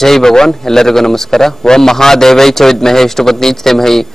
ಜೈ ಭಗವಾನ್. ಎಲ್ಲರಿಗೂ ನಮಸ್ಕಾರ. ಓಂ ಮಹಾದೇವೈ ಚ ವಿದ್ಮಹೇ ವಿಷ್ಣುಪತ್ನಿ ಮಹಿ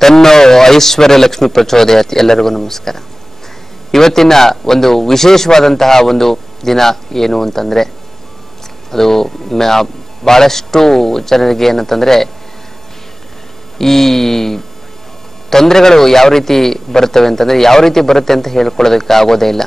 ತನ್ನೋ ಐಶ್ವರ್ಯ ಲಕ್ಷ್ಮಿ ಪ್ರಚೋದಯಾತಿ. ಎಲ್ಲರಿಗೂ ನಮಸ್ಕಾರ. ಇವತ್ತಿನ ಒಂದು ವಿಶೇಷವಾದಂತಹ ಒಂದು ದಿನ ಏನು ಅಂತಂದ್ರೆ, ಅದು ಬಹಳಷ್ಟು ಜನರಿಗೆ ಏನಂತಂದ್ರೆ, ಈ ತೊಂದರೆಗಳು ಯಾವ ರೀತಿ ಬರುತ್ತವೆ ಅಂತಂದ್ರೆ, ಯಾವ ರೀತಿ ಬರುತ್ತೆ ಅಂತ ಹೇಳ್ಕೊಳ್ಳೋದಕ್ಕೆ ಆಗೋದೇ ಇಲ್ಲ.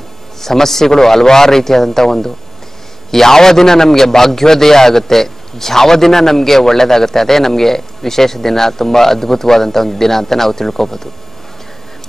ಸಮಸ್ಯೆಗಳು ಹಲವಾರು ರೀತಿಯಾದಂತಹ ಒಂದು, ಯಾವ ದಿನ ನಮಗೆ ಭಾಗ್ಯೋದಯ ಆಗುತ್ತೆ ಯಾವ ದಿನ ನಮಗೆ ಒಳ್ಳೆಯದಾಗುತ್ತೆ ಅದೇ ನಮಗೆ ವಿಶೇಷ ದಿನ, ತುಂಬಾ ಅದ್ಭುತವಾದಂಥ ಒಂದು ದಿನ ಅಂತ ನಾವು ತಿಳ್ಕೊಬಹುದು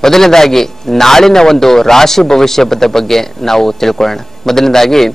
ಮೊದಲನೇದಾಗಿ, ನಾಳಿನ ಒಂದು ರಾಶಿ ಭವಿಷ್ಯದ ಬಗ್ಗೆ ನಾವು ತಿಳ್ಕೊಳ್ಳೋಣ. ಮೊದಲನೇದಾಗಿ,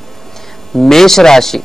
ಮೇಷರಾಶಿ.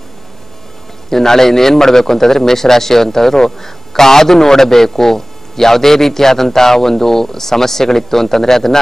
ನೀವು ನಾಳೆ ಏನು ಮಾಡಬೇಕು ಅಂತಂದ್ರೆ, ಮೇಷರಾಶಿ ಅಂತಂದ್ರು, ಕಾದು ನೋಡಬೇಕು. ಯಾವುದೇ ರೀತಿಯಾದಂತಹ ಒಂದು ಸಮಸ್ಯೆಗಳಿತ್ತು ಅಂತಂದ್ರೆ ಅದನ್ನ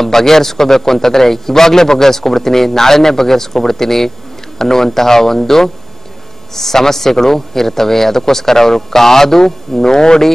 ಬಗೆಹರಿಸ್ಕೋಬೇಕು ಅಂತಂದ್ರೆ, ಇವಾಗ್ಲೇ ಬಗೆಹರಿಸ್ಕೊಬಿಡ್ತೀನಿ, ನಾಳೆನೇ ಬಗೆಹರಿಸ್ಕೊಬಿಡ್ತೀನಿ ಅನ್ನುವಂತಹ ಒಂದು ಸಮಸ್ಯೆಗಳು ಇರ್ತವೆ ಅದಕ್ಕೋಸ್ಕರ ಅವರು ಕಾದು ನೋಡಿ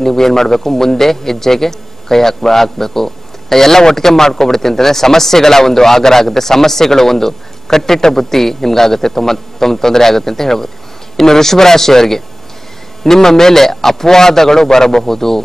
ನೀವು ಏನು ಮಾಡಬೇಕು? ಮುಂದೆ ಹೆಜ್ಜೆಗೆ ಕೈ ಹಾಕ್ ಹಾಕಬೇಕು. ಎಲ್ಲ ಒಟ್ಟಿಗೆ ಮಾಡ್ಕೊಬಿಡ್ತೀನಿ ಅಂತಂದರೆ ಸಮಸ್ಯೆಗಳ ಒಂದು ಆಗರ ಆಗುತ್ತೆ. ಸಮಸ್ಯೆಗಳು ಒಂದು ಕಟ್ಟಿಟ್ಟ ಬುತ್ತಿ ನಿಮ್ಗಾಗುತ್ತೆ. ತುಂಬ ತುಂಬ ತೊಂದರೆ ಆಗುತ್ತೆ ಅಂತ ಹೇಳ್ಬೋದು. ಇನ್ನು ವೃಷಭ ರಾಶಿಯವರಿಗೆ ನಿಮ್ಮ ಮೇಲೆ ಅಪವಾದಗಳು ಬರಬಹುದು.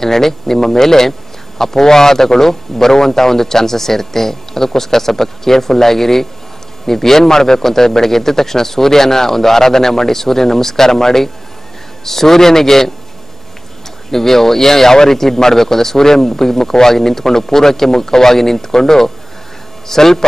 ಹೇಳಿ? ನಿಮ್ಮ ಮೇಲೆ ಅಪವಾದಗಳು ಬರುವಂತಹ ಒಂದು ಚಾನ್ಸಸ್ ಇರುತ್ತೆ. ಅದಕ್ಕೋಸ್ಕರ ಸ್ವಲ್ಪ ಕೇರ್ಫುಲ್ ಆಗಿರಿ. ನೀವು ಏನು ಮಾಡಬೇಕು ಅಂತ ಬೆಳಗ್ಗೆ ಎದ್ದ ತಕ್ಷಣ ಸೂರ್ಯನ ಒಂದು ಆರಾಧನೆ ಮಾಡಿ ಸೂರ್ಯ ನಮಸ್ಕಾರ ಮಾಡಿ, ಸೂರ್ಯನಿಗೆ ನೀವು ಯಾವ- ರೀತಿ ಇದು ಮಾಡಬೇಕು ಅಂದರೆ ಸೂರ್ಯ ಮುಖವಾಗಿ ನಿಂತ್ಕೊಂಡು, ಪೂರ್ವಕ್ಕೆ ಮುಖವಾಗಿ ನಿಂತ್ಕೊಂಡು ಸ್ವಲ್ಪ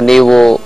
ನೀವು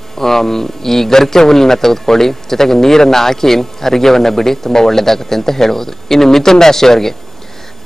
ಈ ಗರಿಕೆ ಹುಲ್ಲನ್ನ ತೆಗೆದುಕೊಳ್ಳಿ, ಜೊತೆಗೆ ನೀರನ್ನ ಹಾಕಿ ಅರಿಗೆವನ್ನ ಬಿಡಿ, ತುಂಬಾ ಒಳ್ಳೆಯದಾಗುತ್ತೆ ಅಂತ ಹೇಳ್ಬೋದು. ಇನ್ನು ಮಿಥುನ್ ರಾಶಿಯವರಿಗೆ,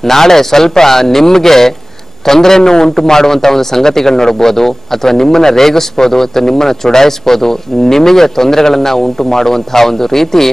ನಾಳೆ ಸ್ವಲ್ಪ ನಿಮಗೆ ತೊಂದರೆಯನ್ನು ಉಂಟು ಮಾಡುವಂತಹ ಒಂದು ಸಂಗತಿಗಳನ್ನ ನೋಡಬಹುದು ಅಥವಾ ನಿಮ್ಮನ್ನ ರೇಗಿಸ್ಬೋದು ಅಥವಾ ನಿಮ್ಮನ್ನ ಚುಡಾಯಿಸ್ಬೋದು, ನಿಮಗೆ ತೊಂದರೆಗಳನ್ನ ಉಂಟು ಮಾಡುವಂತಹ ಒಂದು ರೀತಿ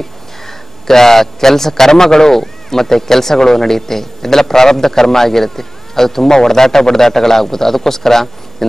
ಕೆಲಸ ಕರ್ಮಗಳು ಮತ್ತೆ ಕೆಲಸಗಳು ನಡೆಯುತ್ತೆ. ಇದೆಲ್ಲ ಪ್ರಾರಬ್ಧ ಕರ್ಮ ಆಗಿರುತ್ತೆ. ಅದು ತುಂಬಾ ಹೊಡೆದಾಟ ಬಡದಾಟಗಳಾಗ್ಬೋದು. ಅದಕ್ಕೋಸ್ಕರ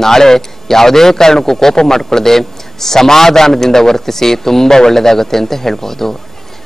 ನಾಳೆ ಯಾವುದೇ ಕಾರಣಕ್ಕೂ ಕೋಪ ಮಾಡಿಕೊಳ್ಳದೆ ಸಮಾಧಾನದಿಂದ ವರ್ತಿಸಿ ತುಂಬಾ ಒಳ್ಳೇದಾಗುತ್ತೆ ಅಂತ ಹೇಳ್ಬೋದು.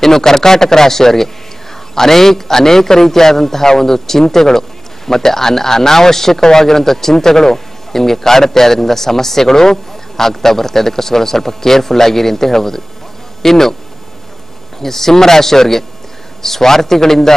ಇನ್ನು ಕರ್ಕಾಟಕ ರಾಶಿಯವರಿಗೆ ಅನೇಕ ಅನೇಕ ರೀತಿಯಾದಂತಹ ಒಂದು ಚಿಂತೆಗಳು ಮತ್ತೆ ಅನ್, ಅನಾವಶ್ಯಕವಾಗಿರುವಂಥ ಚಿಂತೆಗಳು ನಿಮಗೆ ಕಾಡುತ್ತೆ. ಅದರಿಂದ ಸಮಸ್ಯೆಗಳು ಆಗ್ತಾ ಬರುತ್ತೆ. ಅದಕ್ಕೋಸ್ಕರ ಸ್ವಲ್ಪ ಕೇರ್ಫುಲ್ ಆಗಿರಿ ಅಂತ ಹೇಳ್ಬೋದು. ಇನ್ನು, ಸಿಂಹರಾಶಿಯವರಿಗೆ ಸ್ವಾರ್ಥಿಗಳಿಂದ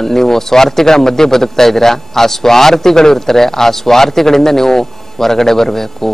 ನೀವು ಸ್ವಾರ್ಥಿಗಳ ಮಧ್ಯೆ ಬದುಕ್ತಾ ಇದ್ದೀರಾ? ಆ ಸ್ವಾರ್ಥಿಗಳು ಇರ್ತಾರೆ. ಆ ಸ್ವಾರ್ಥಿಗಳಿಂದ ನೀವು ಹೊರಗಡೆ ಬರಬೇಕು.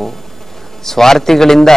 ಸ್ವಾರ್ಥಿಗಳಿಂದ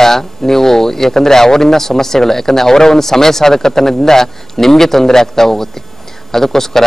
ನೀವು, ಯಾಕಂದ್ರೆ ಅವರಿಂದ ಸಮಸ್ಯೆಗಳು, ಯಾಕಂದ್ರೆ ಅವರ ಒಂದು ಸಮಯ ಸಾಧಕತನದಿಂದ ನಿಮಗೆ ತೊಂದರೆ ಆಗ್ತಾ ಹೋಗುತ್ತೆ. ಅದಕ್ಕೋಸ್ಕರ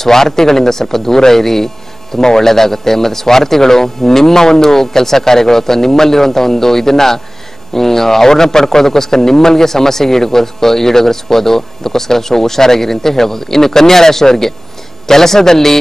ಸ್ವಾರ್ಥಿಗಳಿಂದ ಸ್ವಲ್ಪ ದೂರ ಇರಿ, ತುಂಬ ಒಳ್ಳೆಯದಾಗುತ್ತೆ ಮತ್ತು ಸ್ವಾರ್ಥಿಗಳು ನಿಮ್ಮ ಒಂದು ಕೆಲಸ ಕಾರ್ಯಗಳು ಅಥವಾ ನಿಮ್ಮಲ್ಲಿರುವಂಥ ಒಂದು ಇದನ್ನ ಅವ್ರನ್ನ ಪಡ್ಕೊಳ್ಳೋದಕ್ಕೋಸ್ಕರ ನಿಮ್ಮಲ್ಲಿಗೆ ಸಮಸ್ಯೆಗೆ ಈಡುಗರಿಸ್ಕೋ ಈಡಗರಿಸ್ಬೋದು ಅದಕ್ಕೋಸ್ಕರ ಸ್ವಲ್ಪ ಹುಷಾರಾಗಿರಿ ಅಂತ ಹೇಳ್ಬೋದು. ಇನ್ನು ಕನ್ಯಾ ರಾಶಿಯವರಿಗೆ ಕೆಲಸದಲ್ಲಿ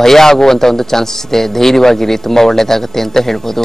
ಭಯ ಆಗುವಂಥ ಒಂದು ಚಾನ್ಸಸ್ ಇದೆ. ಧೈರ್ಯವಾಗಿರಿ, ತುಂಬ ಒಳ್ಳೆಯದಾಗುತ್ತೆ ಅಂತ ಹೇಳ್ಬೋದು.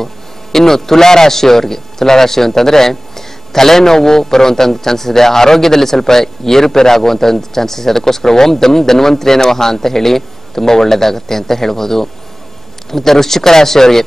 ಇನ್ನು ತುಲಾ ತುಲಾರಾಶಿ ತುಲಾ ರಾಶಿ ಅಂತಂದ್ರೆ ತಲೆನೋವು ಬರುವಂತ ಚಾನ್ಸಸ್ ಇದೆ, ಆರೋಗ್ಯದಲ್ಲಿ ಸ್ವಲ್ಪ ಏರುಪೇರು ಆಗುವಂತ ಚಾನ್ಸಸ್ ಇದೆ. ಅದಕ್ಕೋಸ್ಕರ ಓಂ ದಮ್ ಧನ್ವಂತರೇ ನಮಃ ಅಂತ ಹೇಳಿ ತುಂಬಾ ಒಳ್ಳೇದಾಗುತ್ತೆ ಅಂತ ಹೇಳ್ಬೋದು. ಮತ್ತೆ ವೃಶ್ಚಿಕ ರಾಶಿಯವರಿಗೆ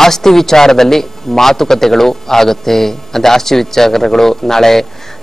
ಆಸ್ತಿ ವಿಚಾರದಲ್ಲಿ ಮಾತುಕತೆಗಳು ಆಗುತ್ತೆ. ಅಂತ ಆಸ್ತಿ ವಿಚಾರಗಳು ನಾಳೆ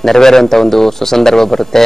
ನೆರವೇರುವಂತ ಒಂದು ಸುಸಂದರ್ಭ ಬರುತ್ತೆ.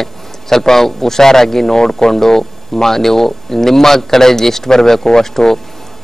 ಸ್ವಲ್ಪ ಹುಷಾರಾಗಿ ನೋಡಿಕೊಂಡು ಮಾ, ನೀವು ನಿಮ್ಮ ಕಡೆ ಎಷ್ಟು ಬರಬೇಕು ಅಷ್ಟು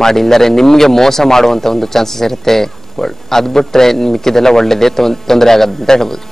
ಮಾಡಿ ಇಲ್ಲರೆ ನಿಮಗೆ ಮೋಸ ಮಾಡುವಂತ ಒಂದು ಚಾನ್ಸಸ್ ಇರುತ್ತೆ. ಅದ್ ಬಿಟ್ಟರೆ ಮಿಕ್ಕಿದೆಲ್ಲ ಒಳ್ಳೆಯದೇ ತೊಂದರೆ ಆಗದು ಅಂತ ಹೇಳ್ಬೋದು.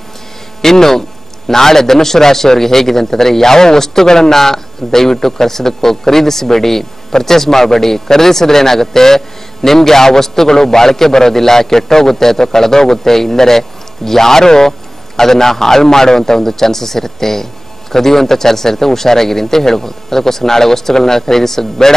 ಇನ್ನು, ನಾಳೆ ಧನುಷು ರಾಶಿಯವರಿಗೆ ಹೇಗಿದೆ ಅಂತಂದ್ರೆ, ಯಾವ ವಸ್ತುಗಳನ್ನು ದಯವಿಟ್ಟು ಕರೆಸೋದಕ್ಕೂ ಖರೀದಿಸಬೇಡಿ ಪರ್ಚೇಸ್ ಮಾಡಬೇಡಿ. ಖರೀದಿಸಿದ್ರೆ ಏನಾಗುತ್ತೆ? ನಿಮಗೆ ಆ ವಸ್ತುಗಳು ಬಾಳಿಕೆ ಬರೋದಿಲ್ಲ, ಕೆಟ್ಟೋಗುತ್ತೆ ಅಥವಾ ಕಳೆದೋಗುತ್ತೆ. ಎಂದರೆ ಯಾರೋ ಅದನ್ನ ಹಾಳು ಮಾಡುವಂತ ಒಂದು ಚಾನ್ಸಸ್ ಇರುತ್ತೆ. ಕದಿಯುವಂತ ಚಾನ್ಸಸ್ ಇರುತ್ತೆ. ಹುಷಾರಾಗಿರಿ ಅಂತ ಹೇಳ್ಬೋದು. ಅದಕ್ಕೋಸ್ಕರ ನಾಳೆ ವಸ್ತುಗಳನ್ನ ಖರೀದಿಸೋದು ಬೇಡ.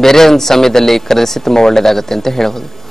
ಬೇರೆ ಒಂದು ಸಮಯದಲ್ಲಿ ಖರೀದಿಸಿ ತುಂಬ ಒಳ್ಳೆಯದಾಗುತ್ತೆ ಅಂತ ಹೇಳ್ಬೋದು.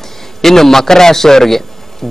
ಇನ್ನು ಮಕರ ರಾಶಿಯವರಿಗೆ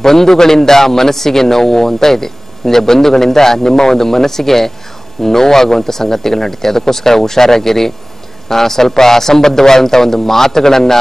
ಬಂಧುಗಳಿಂದ ಮನಸ್ಸಿಗೆ ನೋವು ಅಂತ ಇದೆ. ಅಂದ್ರೆ ಬಂಧುಗಳಿಂದ ನಿಮ್ಮ ಒಂದು ಮನಸ್ಸಿಗೆ ನೋವಾಗುವಂತ ಸಂಗತಿಗಳು ನಡೀತೆ. ಅದಕ್ಕೋಸ್ಕರ ಹುಷಾರಾಗಿರಿ. ಸ್ವಲ್ಪ ಅಸಂಬದ್ಧವಾದಂಥ ಒಂದು ಮಾತುಗಳನ್ನ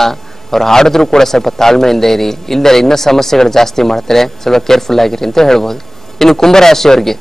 ಅವ್ರು ಆಡಿದ್ರೂ ಕೂಡ ಸ್ವಲ್ಪ ತಾಳ್ಮೆಯಿಂದ ಇರಿ. ಇಲ್ಲದೆ ಇನ್ನೂ ಸಮಸ್ಯೆಗಳು ಜಾಸ್ತಿ ಮಾಡ್ತಾರೆ. ಸ್ವಲ್ಪ ಕೇರ್ಫುಲ್ ಆಗಿರಿ ಅಂತ ಹೇಳ್ಬೋದು. ಇನ್ನು ಕುಂಭರಾಶಿಯವರಿಗೆ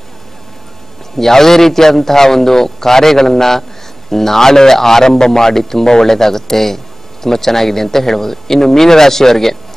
ಯಾವುದೇ ರೀತಿಯಾದಂತಹ ಒಂದು ಕಾರ್ಯಗಳನ್ನ ನಾಳೆ ಆರಂಭ ಮಾಡಿ ತುಂಬಾ ಒಳ್ಳೆಯದಾಗುತ್ತೆ ತುಂಬಾ ಚೆನ್ನಾಗಿದೆ ಅಂತ ಹೇಳ್ಬೋದು. ಇನ್ನು ಮೀನರಾಶಿಯವರಿಗೆ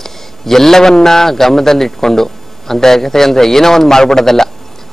ಎಲ್ಲವನ್ನ ಗಮನದಲ್ಲಿ ಇಟ್ಕೊಂಡು ಅಂತ ಯಾಕಂದ್ರೆ ಏನೋ ಒಂದು ಮಾಡ್ಬಿಡೋದಲ್ಲ.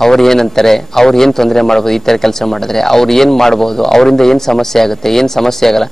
ಅವ್ರು ಏನಂತಾರೆ, ಅವ್ರು ಏನು ತೊಂದರೆ ಮಾಡ್ಬೋದು, ಈ ತರ ಕೆಲಸ ಮಾಡಿದ್ರೆ, ಅವ್ರು ಏನು ಮಾಡ್ಬೋದು, ಅವರಿಂದ ಏನು ಸಮಸ್ಯೆ ಆಗುತ್ತೆ, ಏನು ಸಮಸ್ಯೆ ಆಗಲ್ಲ.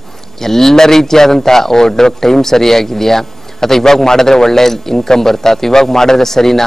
ಎಲ್ಲ ರೀತಿಯಾದಂತಹ ಟೈಮ್ ಸರಿಯಾಗಿದೆಯಾ? ಅಥವಾ ಇವಾಗ ಮಾಡಿದ್ರೆ ಒಳ್ಳೆ ಇನ್ಕಮ್ ಬರುತ್ತಾ? ಅಥವಾ ಇವಾಗ ಮಾಡಿದ್ರೆ ಸರಿನಾ?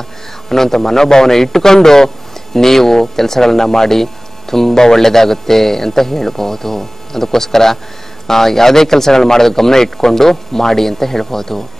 ಅನ್ನೋಂಥ ಮನೋಭಾವನೆ ಇಟ್ಟುಕೊಂಡು ನೀವು ಕೆಲಸಗಳನ್ನ ಮಾಡಿ ತುಂಬಾ ಒಳ್ಳೆಯದಾಗುತ್ತೆ ಅಂತ ಹೇಳ್ಬೋದು. ಅದಕ್ಕೋಸ್ಕರ ಯಾವುದೇ ಕೆಲಸಗಳು ಮಾಡೋದು ಗಮನ ಇಟ್ಕೊಂಡು ಮಾಡಿ ಅಂತ ಹೇಳ್ಬೋದು.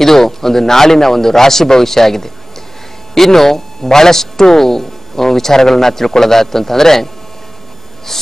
ಇದು ಒಂದು ನಾಳಿನ ಒಂದು ರಾಶಿ ಭವಿಷ್ಯ ಆಗಿದೆ. ಇನ್ನು ಬಹಳಷ್ಟು ವಿಚಾರಗಳನ್ನ ತಿಳ್ಕೊಳ್ಳೋದಾಯ್ತು ಅಂತಂದ್ರೆ,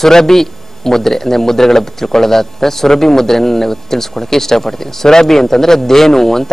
ಸುರಭಿ ಮುದ್ರೆ, ಅಂದ್ರೆ ಮುದ್ರೆಗಳ ತಿಳ್ಕೊಳ್ಳೋದಾದ ಸುರಭಿ ಮುದ್ರೆಯನ್ನು ತಿಳಿಸ್ಕೊಳಕ್ಕೆ ಇಷ್ಟಪಡ್ತೀನಿ. ಸುರಭಿ ಅಂತಂದ್ರೆ ದೇನು ಅಂತ.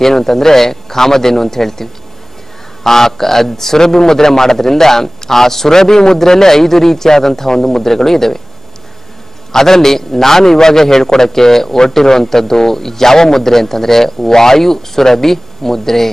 ದೇನು ಅಂತಂದ್ರೆ ಕಾಮಧೇನು ಅಂತ ಹೇಳ್ತೀವಿ. ಆ ಸುರಭಿ ಮುದ್ರೆ ಮಾಡೋದ್ರಿಂದ ಆ ಸುರಭಿ ಮುದ್ರೆಯಲ್ಲೇ ಐದು ರೀತಿಯಾದಂತಹ ಒಂದು ಮುದ್ರೆಗಳು ಇದಾವೆ. ಅದರಲ್ಲಿ ನಾನು ಇವಾಗ ಹೇಳ್ಕೊಡಕ್ಕೆ ಹೊರಟಿರುವಂತದ್ದು ಯಾವ ಮುದ್ರೆ ಅಂತಂದ್ರೆ ವಾಯು ಸುರಭಿ ಮುದ್ರೆ.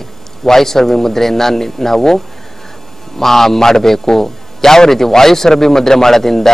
ವಾಯು ಸುರಭಿ ಮುದ್ರೆಯನ್ನು ನಾವು ಮಾಡಬೇಕು. ಯಾವ ರೀತಿ ವಾಯು ಸುರಭಿ ಮುದ್ರೆ ಮಾಡೋದ್ರಿಂದ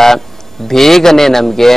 ಬೇಗನೆ ನಮಗೆ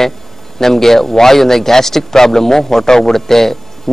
ನಮಗೆ ವಾಯು ಅಂದ್ರೆ ಗ್ಯಾಸ್ಟ್ರಿಕ್ ಪ್ರಾಬ್ಲಮ್ಮು ಹೊರಟೋಗ್ಬಿಡುತ್ತೆ.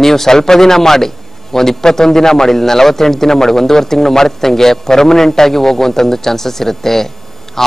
ನೀವು ಸ್ವಲ್ಪ ದಿನ ಮಾಡಿ, ಒಂದು ಇಪ್ಪತ್ತೊಂದು ದಿನ ಮಾಡಿ ನಲವತ್ತೆಂಟು ದಿನ ಮಾಡಿ, ಒಂದೂವರೆ ತಿಂಗಳು ಮಾಡಿದಂಗೆ ಪರ್ಮನೆಂಟ್ ಆಗಿ ಹೋಗುವಂತ ಚಾನ್ಸಸ್ ಇರುತ್ತೆ.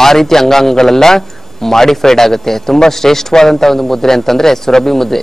ಆ ರೀತಿ ಅಂಗಾಂಗಗಳೆಲ್ಲ ಮಾಡಿಫೈಡ್ ಆಗುತ್ತೆ. ತುಂಬಾ ಶ್ರೇಷ್ಠವಾದಂತ ಒಂದು ಮುದ್ರೆ ಅಂತಂದ್ರೆ ಸುರಭಿ ಮುದ್ರೆ.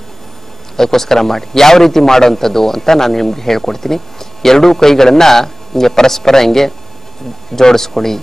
ಅದಕ್ಕೋಸ್ಕರ ಮಾಡಿ. ಯಾವ ರೀತಿ ಮಾಡುವಂಥದ್ದು ಅಂತ ನಾನು ನಿಮ್ಗೆ ಹೇಳ್ಕೊಡ್ತೀನಿ. ಎರಡೂ ಕೈಗಳನ್ನು ಹಿಂಗೆ ಪರಸ್ಪರ ಹಿಂಗೆ ಜೋಡಿಸ್ಕೊಳ್ಳಿ.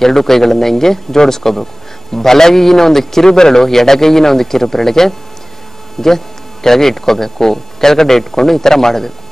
ಎರಡೂ ಕೈಗಳನ್ನು ಹಿಂಗೆ ಜೋಡಿಸ್ಕೋಬೇಕು. ಬಲಗೈಯಿನ ಒಂದು ಕಿರುಬೆರಳು ಎಡಗೈಯಿನ ಒಂದು ಕಿರುಬೆರಳಿಗೆ ಹಿಂಗೆ ಕೆಳಗೆ ಇಟ್ಕೋಬೇಕು. ಕೆಳಗಡೆ ಇಟ್ಕೊಂಡು ಈ ತರ ಮಾಡಬೇಕು.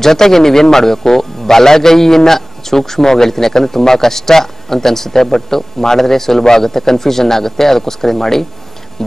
ಜೊತೆಗೆ ನೀವೇನು ಮಾಡಬೇಕು? ಬಲಗೈಯಿನ ಸೂಕ್ಷ್ಮವಾಗಿ ಹೇಳ್ತೀನಿ, ಯಾಕಂದ್ರೆ ತುಂಬಾ ಕಷ್ಟ ಅಂತ ಅನ್ಸುತ್ತೆ, ಬಟ್ ಮಾಡಿದ್ರೆ ಸುಲಭ ಆಗುತ್ತೆ ಕನ್ಫ್ಯೂಷನ್ ಆಗುತ್ತೆ, ಅದಕ್ಕೋಸ್ಕರ ಏನ್ ಮಾಡಿ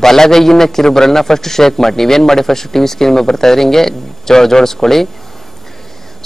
ಬಲಗೈಯಿನ ಕಿರುಬರನ್ನ ಫಸ್ಟ್ ಶೇಕ್ ಮಾಡಿ. ನೀವೇನ್ ಮಾಡಿ ಫಸ್ಟ್ ಟಿವಿ ಸ್ಕ್ರೀನ್ ಮೇಲೆ ಬರ್ತಾ ಇದ್ರೆ ಹಿಂಗೆ ಜೋ ಜೋಡಿಸ್ಕೊಳ್ಳಿ.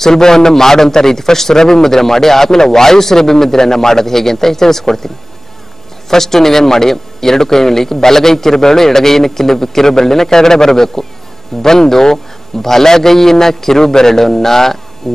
ಸುಲಭವನ್ನು ಮಾಡುವಂತ ರೀತಿ ಫಸ್ಟ್ ಸುರಭಿ ಮುದ್ರೆ ಮಾಡಿ ಆಮೇಲೆ ವಾಯು ಸುರಭಿ ಮುದ್ರೆಯನ್ನ ಮಾಡೋದು ಹೇಗೆ ಅಂತ ತಿಳಿಸ್ಕೊಡ್ತೀನಿ. ಫಸ್ಟ್ ನೀವೇನ್ ಮಾಡಿ, ಎರಡು ಕೈನಲ್ಲಿ ಬಲಗೈ ಕಿರುಬೆರಳು ಎಡಗೈಯಿನ ಕಿಲು ಕಿರುಬೆರಳಿನ ಕೆಳಗಡೆ ಬರಬೇಕು. ಬಂದು ಬಲಗೈಯಿನ ಕಿರುಬೆರಳನ್ನ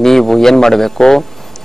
ನೀವು ಏನ್ ಮಾಡಬೇಕು?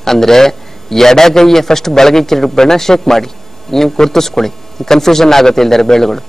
ಅಂದ್ರೆ ಎಡಗೈಯ ಫಸ್ಟ್ ಬಲಗೈ ಕಿರೀಟಗಳನ್ನ ಶೇಕ್ ಮಾಡಿ. ನೀವು ಗುರ್ತಿಸ್ಕೊಳ್ಳಿ. ಕನ್ಫ್ಯೂಷನ್ ಆಗುತ್ತೆ ಇಲ್ದಾರೆ ಬೆರಳುಗಳು.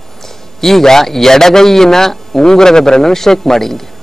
ಈಗ ಎಡಗೈಯಿನ ಉಂಗುರದ ಬೆರಳನ್ನು ಶೇಕ್ ಮಾಡಿ ಹಿಂಗೆ.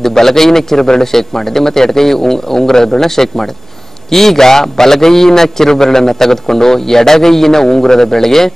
ಇದು ಬಲಗೈಯಿನ ಕಿರುಬೆರಳು ಶೇಕ್ ಮಾಡಿದೆ ಮತ್ತೆ ಎಡಗೈ ಉಂಗ್- ಉಂಗುರದ ಬೆರಳನ್ನ ಶೇಕ್ ಮಾಡಿದೆ. ಈಗ ಬಲಗೈಯಿನ ಕಿರುಬೆರಳನ್ನ ತೆಗೆದುಕೊಂಡು ಎಡಗೈಯಿನ ಉಂಗುರದ ಬೆರಳಿಗೆ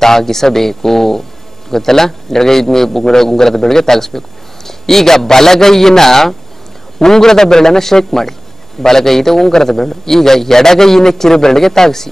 ತಾಗಿಸಬೇಕು. ಗೊತ್ತಲ್ಲ? ಎಡಗೈ ಉಂಗುರ, ಉಂಗುರದ ಬೆರಳಿಗೆ ತಾಗಿಸ್ಬೇಕು. ಈಗ ಬಲಗೈಯಿನ ಉಂಗುರದ ಬೆರಳನ್ನು ಶೇಕ್ ಮಾಡಿ. ಬಲಗೈಯಿದ ಉಂಗುರದ ಬೆರಳು. ಈಗ ಎಡಗೈಯಿನ ಕಿರುಬೆರಳಿಗೆ ತಾಗಿಸಿ.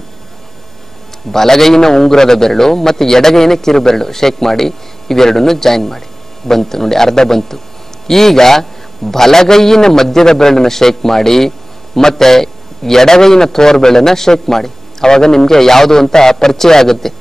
ಬಲಗೈಯಿನ ಉಂಗುರದ ಬೆರಳು ಮತ್ತೆ ಎಡಗೈಯಿನ ಕಿರುಬೆರಳು ಶೇಕ್ ಮಾಡಿ, ಇವೆರಡನ್ನು ಜಾಯಿನ್ ಮಾಡಿ. ಬಂತು, ನೋಡಿ, ಅರ್ಧ ಬಂತು. ಈಗ ಬಲಗೈಯಿನ ಮಧ್ಯದ ಬೆರಳನ್ನು ಶೇಕ್ ಮಾಡಿ ಮತ್ತೆ ಎಡಗೈಯಿನ ತೋರ್ ಬೆರಳನ್ನ ಶೇಕ್ ಮಾಡಿ. ಅವಾಗ ನಿಮ್ಗೆ ಯಾವುದು ಅಂತ ಪರಿಚಯ ಆಗುತ್ತೆ.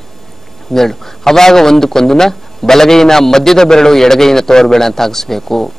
ಬೆರಳು. ಅವಾಗ ಒಂದಕ್ಕೊಂದನ್ನ ಬಲಗೈನ ಮಧ್ಯದ ಬೆರಳು ಎಡಗೈನ ತೋರ್ ಅಂತ ಹಾಕಿಸ್ಬೇಕು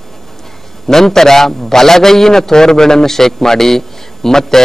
ನಂತರ ಬಲಗೈಯಿನ ತೋರು ಬೆರಳನ್ನು ಶೇಕ್ ಮಾಡಿ, ಮತ್ತೆ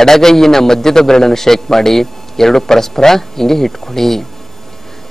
ಎಡಗೈಯಿನ ಮಧ್ಯದ ಬೆರಳನ್ನು ಶೇಕ್ ಮಾಡಿ, ಎರಡು ಪರಸ್ಪರ ಹಿಂಗೆ ಇಟ್ಕೊಳ್ಳಿ.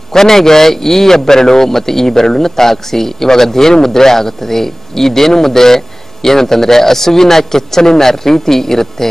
ಕೊನೆಗೆ ಈ ಹೆಬ್ಬೆರಳು ಮತ್ತೆ ಈ ಬೆರಳನ್ನು ತಾಗಿಸಿ. ಇವಾಗ ದೇನು ಮುದ್ರೆ ಆಗುತ್ತದೆ. ಈ ದೇನು ಮುದ್ರೆ ಏನಂತಂದ್ರೆ ಹಸುವಿನ ಕೆಚ್ಚಲಿನ ರೀತಿ ಇರುತ್ತೆ.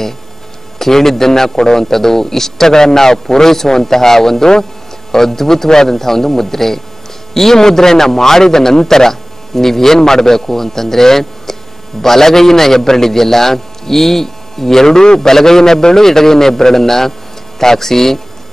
ಕೇಳಿದ್ದನ್ನ ಕೊಡುವಂಥದ್ದು, ಇಷ್ಟಗಳನ್ನ ಪೂರೈಸುವಂತಹ ಒಂದು ಅದ್ಭುತವಾದಂತಹ ಒಂದು ಮುದ್ರೆ. ಈ ಮುದ್ರೆಯನ್ನ ಮಾಡಿದ ನಂತರ ನೀವೇನ್ ಮಾಡಬೇಕು ಅಂತಂದ್ರೆ ಬಲಗೈಯಿನ ಹೆಬ್ಬೆರಳಿದೆಯಲ್ಲ ಈ ಎರಡೂ ಬಲಗೈಯಿನ ಹೆಬ್ಬೆರಳು ಎಡಗೈನ ಹೆಬ್ಬೆರಳನ್ನು ತಾಗಿಸಿ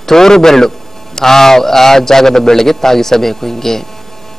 ತೋರು ಬೆರಳು ಆ ಆ ಜಾಗದ ಬೆರಳಿಗೆ ತಾಗಿಸಬೇಕು ಹಿಂಗೆ.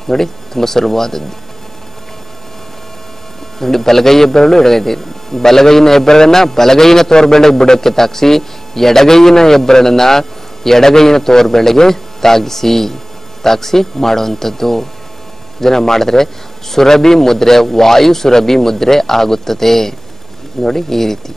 ನೋಡಿ, ತುಂಬಾ ಸುಲಭವಾದದ್ದು. ನೋಡಿ, ಬಲಗೈ ಹೆಬ್ಬೆರಳು ಎಡಗೈ ಬಲಗೈನ ಹೆಬ್ಬೆರಳನ್ನ ಬಲಗೈನ ತೋರು ಬೆರಳಿಗೆ ಬುಡಕ್ಕೆ ತಾಗಿಸಿ ಎಡಗೈಯಿನ ಹೆಬ್ಬೆರಳನ್ನ ಎಡಗೈನ ತೋರ್ ಬೆರಳಿಗೆ ತಾಗಿಸಿ ತಾಗಿಸಿ ಮಾಡುವಂಥದ್ದು. ಇದನ್ನ ಮಾಡಿದ್ರೆ ಸುರಭಿ ಮುದ್ರೆ, ವಾಯು ಸುರಭಿ ಮುದ್ರೆ ಆಗುತ್ತದೆ. ನೋಡಿ ಈ ರೀತಿ.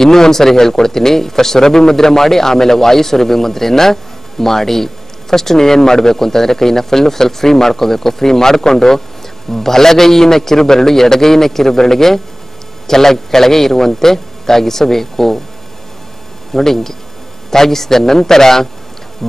ಇನ್ನೂ ಒಂದ್ಸರಿ ಹೇಳ್ಕೊಡ್ತೀನಿ. ಫಸ್ಟ್ ಸುರಭಿ ಮುದ್ರೆ ಮಾಡಿ, ಆಮೇಲೆ ವಾಯು ಸುರಭಿ ಮುದ್ರೆಯನ್ನ ಮಾಡಿ. ಫಸ್ಟ್ ನೀವೇನ್ ಮಾಡ್ಬೇಕು ಅಂತಂದ್ರೆ ಕೈನ ಫುಲ್ ಸ್ವಲ್ಪ ಫ್ರೀ ಮಾಡ್ಕೋಬೇಕು. ಫ್ರೀ ಮಾಡ್ಕೊಂಡು ಬಲಗೈಯಿನ ಕಿರುಬೆರಳು ಎಡಗೈನ ಕಿರುಬೆರಳಿಗೆ ಕೆಳ ಕೆಳಗೆ ಇರುವಂತೆ ತಾಗಿಸಬೇಕು. ನೋಡಿ ಹಿಂಗೆ. ತಾಗಿಸಿದ ನಂತರ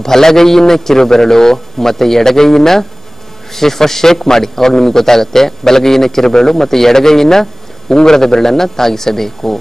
ಬಲಗೈಯಿನ ಕಿರುಬೆರಳು ಮತ್ತೆ ಎಡಗೈಯಿನ ಫಸ್ಟ್ ಶೇಕ್ ಮಾಡಿ. ಅವಾಗ ನಿಮ್ಗೆ ಗೊತ್ತಾಗುತ್ತೆ ಬಲಗೈಯಿನ ಕಿರುಬೆರಳು ಮತ್ತೆ ಎಡಗೈಯಿನ ಉಂಗುರದ ಬೆರಳನ್ನ ತಾಗಿಸಬೇಕು.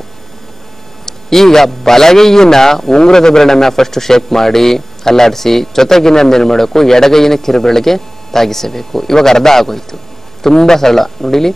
ಈಗ ಬಲಗೈಯಿನ ಉಂಗುರದ ಬೆರಳನ್ನ ಫಸ್ಟ್ ಶೇಕ್ ಮಾಡಿ, ಅಲ್ಲಾಡಿಸಿ ಜೊತೆಗಿನ ಏನು ಮಾಡಬೇಕು? ಎಡಗೈಯಿನ ಕಿರುಬೆರಳಿಗೆ ತಾಗಿಸಬೇಕು. ಇವಾಗ ಅರ್ಧ ಆಗೋಯ್ತು. ತುಂಬಾ ಸರಳ. ನೋಡಿಲಿ?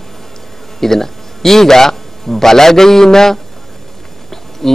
ಇದನ್ನ. ಈಗ ಬಲಗೈಯಿನ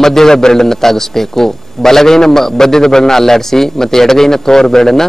ಮಧ್ಯದ ಬೆರಳನ್ನ ತಾಗಿಸ್ಬೇಕು. ಬಲಗೈನ ಮಧ್ಯದ ಬೆರಳನ್ನ ಅಲ್ಲಾಡಿಸಿ ಮತ್ತೆ ಎಡಗೈನ ತೋರ್ ಬೆರಳನ್ನ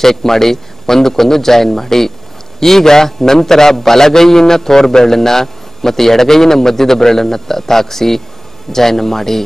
ಶೇಕ್ ಮಾಡಿ. ಒಂದಕ್ಕೊಂದು ಜಾಯಿನ್ ಮಾಡಿ. ಈಗ ನಂತರ ಬಲಗೈಯಿನ ತೋರ್ ಬೆರಳನ್ನ ಮತ್ತು ಎಡಗೈಯಿನ ಮಧ್ಯದ ಬೆರಳನ್ನ ತಾಕಿಸಿ ಜಾಯಿನ್ ಮಾಡಿ.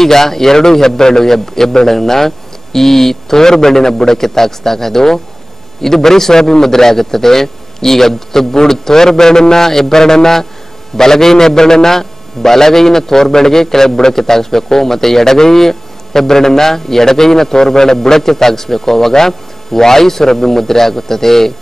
ಈಗ ಎರಡು ಹೆಬ್ಬೆರಳು, ಹೆಬ್, ಹೆಬ್ಬೆರಳನ್ನ ಈ ತೋರು ಬೆರಳಿನ ಬುಡಕ್ಕೆ ತಾಕಿಸಿದಾಗ ಅದು, ಇದು ಬರೀ ಸೋಬಿ ಮುದ್ರೆ ಆಗುತ್ತದೆ. ಈಗ ಬುಡ್ ತೋರು ಬೆರಳನ್ನ ಹೆಬ್ಬೆರಳನ್ನ ಬಲಗೈನ ಹೆಬ್ಬೆರಳನ್ನ ಬಲಗೈನ ತೋರ್ಬೆರಳಿಗೆ ಕೆಳಗೆ ಬುಡಕ್ಕೆ ತಾಗಿಸ್ಬೇಕು ಮತ್ತೆ ಎಡಗೈ ಹೆಬ್ಬೆರಳನ್ನ ಎಡಗೈನ ತೋರ್ಬೆಳ ಬುಡಕ್ಕೆ ತಾಗಿಸ್ಬೇಕು ಅವಾಗ ವಾಯು ಸುರಭಿ ಮುದ್ರೆ ಆಗುತ್ತದೆ.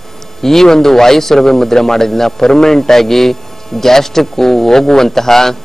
ಈ ಒಂದು ವಾಯು ಸುರಭಿ ಮುದ್ರೆ ಮಾಡೋದ್ರಿಂದ ಪರ್ಮನೆಂಟ್ ಆಗಿ ಗ್ಯಾಸ್ಟ್ರಿಕ್ ಹೋಗುವಂತಹ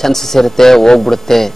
ಚಾನ್ಸಸ್ ಇರುತ್ತೆ, ಹೋಗ್ಬಿಡುತ್ತೆ.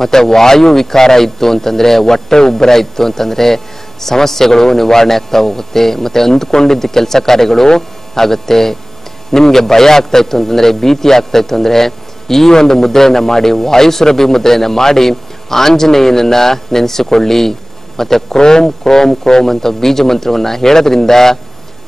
ಮತ್ತೆ ವಾಯು ವಿಕಾರ ಇತ್ತು ಅಂತಂದ್ರೆ, ಹೊಟ್ಟೆ ಉಬ್ಬರ ಇತ್ತು ಅಂತಂದ್ರೆ ಸಮಸ್ಯೆಗಳು ನಿವಾರಣೆ ಆಗ್ತಾ ಹೋಗುತ್ತೆ. ಮತ್ತೆ ಅಂದ್ಕೊಂಡಿದ್ದ ಕೆಲಸ ಕಾರ್ಯಗಳು ಆಗುತ್ತೆ. ನಿಮ್ಗೆ ಭಯ ಆಗ್ತಾ ಇತ್ತು ಅಂತಂದ್ರೆ, ಭೀತಿ ಆಗ್ತಾ ಇತ್ತು ಅಂದ್ರೆ, ಈ ಒಂದು ಮುದ್ರೆಯನ್ನ ಮಾಡಿ ವಾಯು ಸುರಭಿ ಮುದ್ರೆಯನ್ನ ಮಾಡಿ ಆಂಜನೇಯನನ್ನ ನೆನೆಸಿಕೊಳ್ಳಿ. ಮತ್ತೆ ಕ್ರೋಮ್ ಕ್ರೋಮ್ ಕ್ರೋಮ್ ಅಂತ ಬೀಜ ಮಂತ್ರವನ್ನ ಹೇಳೋದ್ರಿಂದ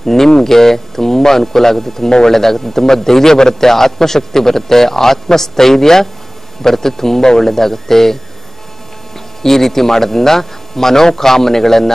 ನಿಮ್ಗೆ ತುಂಬಾ ಅನುಕೂಲ ಆಗುತ್ತೆ, ತುಂಬಾ ಒಳ್ಳೇದಾಗುತ್ತೆ, ತುಂಬಾ ಧೈರ್ಯ ಬರುತ್ತೆ, ಆತ್ಮಶಕ್ತಿ ಬರುತ್ತೆ, ಆತ್ಮಸ್ಥೈರ್ಯ ಬರುತ್ತೆ, ತುಂಬಾ ಒಳ್ಳೇದಾಗುತ್ತೆ. ಈ ರೀತಿ ಮಾಡೋದ್ರಿಂದ ಮನೋಕಾಮನೆಗಳನ್ನ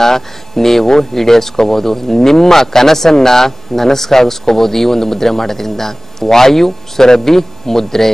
ನೀವು ಈಡೇರಿಸ್ಕೋಬಹುದು, ನಿಮ್ಮ ಕನಸನ್ನ ನನಸಾಗಿಸ್ಕೋಬಹುದು ಈ ಒಂದು ಮುದ್ರೆ ಮಾಡೋದ್ರಿಂದ. ವಾಯು, ಸುರಭಿ, ಮುದ್ರೆ.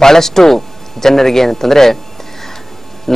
ಬಹಳಷ್ಟು ಜನರಿಗೆ ಏನಂತಂದ್ರೆ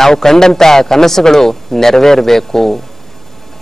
ನಾವು ಕಂಡಂತ ಕನಸುಗಳು ನೆರವೇರಬೇಕು.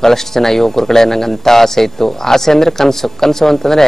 ಬಹಳಷ್ಟು ಜನ ಯುವಕರುಗಳೇ ನಂಗೆ ಅಂತ ಆಸೆ ಇತ್ತು. ಆಸೆ ಅಂದರೆ ಕನಸು. ಕನಸು ಅಂತಂದ್ರೆ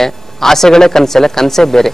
ಆಸೆಗಳೇ ಕನಸಲ್ಲ, ಕನಸೇ ಬೇರೆ.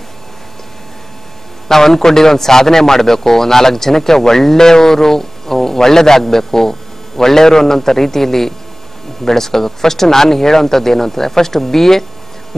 ನಾವು ಅನ್ಕೊಂಡಿರೋ ಒಂದು ಸಾಧನೆ ಮಾಡಬೇಕು. ನಾಲ್ಕು ಜನಕ್ಕೆ ಒಳ್ಳೆಯವರು ಒಳ್ಳೆಯದಾಗಬೇಕು ಒಳ್ಳೆಯವರು ಅನ್ನೋಂಥ ರೀತಿಯಲ್ಲಿ ಬೆಳೆಸ್ಕೋಬೇಕು ಫಸ್ಟ್ ನಾನು ಹೇಳೋವಂಥದ್ದು ಏನು ಅಂತಂದರೆ first be a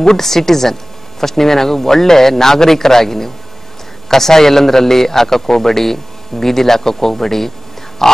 good citizen first ನೀವೇನಾಗ ಒಳ್ಳೆ ನಾಗರಿಕರಾಗಿ ನೀವು. ಕಸ ಎಲ್ಲಂದ್ರಲ್ಲಿ ಹಾಕಕ್ಕೆ ಹೋಗಬೇಡಿ, ಬೀದಿಲಿ ಹಾಕಕ್ ಹೋಗ್ಬೇಡಿ.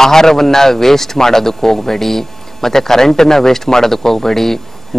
ಆಹಾರವನ್ನ ವೇಸ್ಟ್ ಮಾಡೋದಕ್ಕೆ ಹೋಗಬೇಡಿ, ಮತ್ತೆ ಕರೆಂಟನ್ನು ವೇಸ್ಟ್ ಮಾಡೋದಕ್ಕೆ ಹೋಗ್ಬೇಡಿ,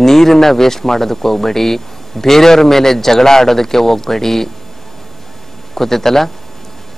ನೀರನ್ನು ವೇಸ್ಟ್ ಮಾಡೋದಕ್ಕೆ ಹೋಗ್ಬೇಡಿ, ಬೇರೆಯವ್ರ ಮೇಲೆ ಜಗಳ ಆಡೋದಕ್ಕೆ ಹೋಗಬೇಡಿ. ಗೊತ್ತೈತಲ್ಲ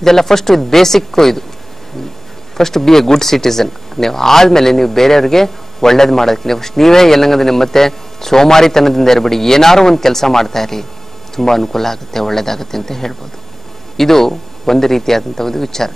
ಇದೆಲ್ಲ ಫಸ್ಟ್ ಇದು ಬೇಸಿಕ್ ಇದು. First be a good citizen ನೀವು ಆದಮೇಲೆ ನೀವು ಬೇರೆಯವ್ರಿಗೆ ಒಳ್ಳೇದು ಮಾಡೋದಕ್ಕೆ ನೀವು ನೀವೇ ಎಲ್ಲಂಗಂದ್ರೆ ಮತ್ತೆ ಸೋಮಾರಿತನದಿಂದ ಇರಬೇಡಿ. ಏನಾದ್ರು ಒಂದು ಕೆಲಸ ಮಾಡ್ತಾ ಇರಿ. ತುಂಬಾ ಅನುಕೂಲ ಆಗುತ್ತೆ, ಒಳ್ಳೇದಾಗುತ್ತೆ ಅಂತ ಹೇಳ್ಬೋದು. ಇದು ಒಂದು ರೀತಿಯಾದಂಥ ಒಂದು ವಿಚಾರ.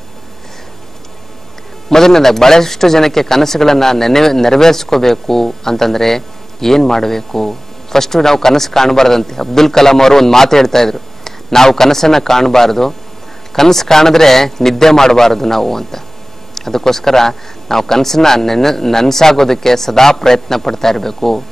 ಮೊದಲನೇದಾಗಿ ಬಹಳಷ್ಟು ಜನಕ್ಕೆ ಕನಸುಗಳನ್ನು ನೆನೆ, ನೆರವೇರಿಸ್ಕೋಬೇಕು ಅಂತಂದ್ರೆ ಏನು ಮಾಡಬೇಕು? ಫಸ್ಟ್ ನಾವು ಕನಸು ಕಾಣಬಾರ್ದಂತೆ. ಅಬ್ದುಲ್ ಕಲಾಂ ಅವರು ಒಂದು ಮಾತು ಹೇಳ್ತಾ ಇದ್ರು. ನಾವು ಕನಸನ್ನ ಕಾಣಬಾರ್ದು. ಕನಸು ಕಾಣಿದ್ರೆ ನಿದ್ದೆ ಮಾಡಬಾರ್ದು ನಾವು ಅಂತ. ಅದಕ್ಕೋಸ್ಕರ ನಾವು ಕನಸನ್ನ ನೆನ, ನನಸಾಗೋದಕ್ಕೆ ಸದಾ ಪ್ರಯತ್ನ ಪಡ್ತಾ ಇರಬೇಕು.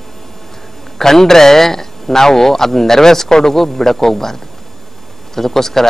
ಕಂಡ್ರೆ ನಾವು ಅದನ್ನ ನೆರವೇರಿಸ್ಕೊಡೋಗೂ ಬಿಡಕ್ಕೆ ಹೋಗ್ಬಾರ್ದು. ಅದಕ್ಕೋಸ್ಕರ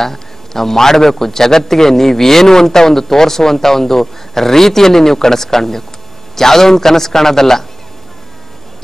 ನಾವು ಮಾಡಬೇಕು. ಜಗತ್ತಿಗೆ ನೀವೇನು ಅಂತ ಒಂದು ತೋರಿಸುವಂತ ಒಂದು ರೀತಿಯಲ್ಲಿ ನೀವು ಕನಸು ಕಾಣಬೇಕು. ಯಾವುದೋ ಒಂದು ಕನಸು ಕಾಣೋದಲ್ಲ.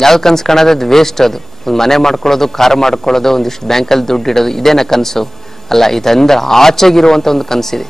ಯಾವ್ದು ಕನಸು ಕಾಣೋದು ಅದು ವೇಸ್ಟ್ ಅದು. ಒಂದು ಮನೆ ಮಾಡ್ಕೊಳ್ಳೋದು, ಕಾರ್ ಮಾಡ್ಕೊಳ್ಳೋದು, ಒಂದಿಷ್ಟು ಬ್ಯಾಂಕಲ್ಲಿ ದುಡ್ಡು ಇಡೋದು ಇದೇನ ಕನಸು. ಅಲ್ಲ, ಇದಂದ್ರೆ ಆಚೆಗಿರುವಂತ ಒಂದು ಕನಸಿದೆ.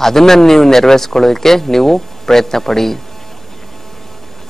ಅದನ್ನ ನೀವು ನೆರವೇರಿಸ್ಕೊಳ್ಳೋದಕ್ಕೆ ನೀವು ಪ್ರಯತ್ನ ಪಡಿ.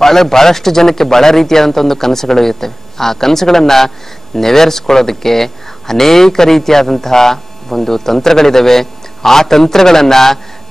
ಬಹಳ, ಬಹಳಷ್ಟು ಜನಕ್ಕೆ ಬಹಳ ರೀತಿಯಾದಂಥ ಒಂದು ಕನಸುಗಳು ಇರ್ತವೆ. ಆ ಕನಸುಗಳನ್ನು ನೆರವೇರಿಸ್ಕೊಳ್ಳೋದಕ್ಕೆ ಅನೇಕ ರೀತಿಯಾದಂತಹ ಒಂದು ತಂತ್ರಗಳಿದಾವೆ. ಆ ತಂತ್ರಗಳನ್ನ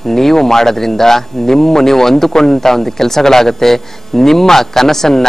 ನೀವು ಮಾಡೋದ್ರಿಂದ ನಿಮ್ಮ ನೀವು ಅಂದುಕೊಂಡಂತ ಒಂದು ಕೆಲಸಗಳಾಗತ್ತೆ. ನಿಮ್ಮ ಕನಸನ್ನ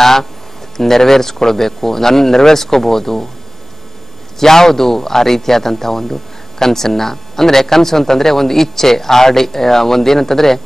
ನೆರವೇರಿಸ್ಕೊಳ್ಬೇಕು ನನ್ನ ನೆರವೇರಿಸ್ಕೋಬಹುದು. ಯಾವುದು ಆ ರೀತಿಯಾದಂತಹ ಒಂದು ಕನಸನ್ನ? ಅಂದ್ರೆ ಕನಸು ಅಂತಂದ್ರೆ ಒಂದು ಇಚ್ಛೆ ಆಡಿ ಆ, ಒಂದು ಏನಂತಂದ್ರೆ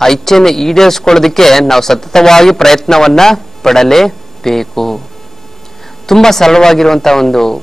ಆ ಇಚ್ಛೆನ ಈಡೇರಿಸ್ಕೊಳ್ಳೋದಕ್ಕೆ ನಾವು ಸತತವಾಗಿ ಪ್ರಯತ್ನವನ್ನ ಪಡಲೇಬೇಕು. ತುಂಬಾ ಸರಳವಾಗಿರುವಂತಹ ಒಂದು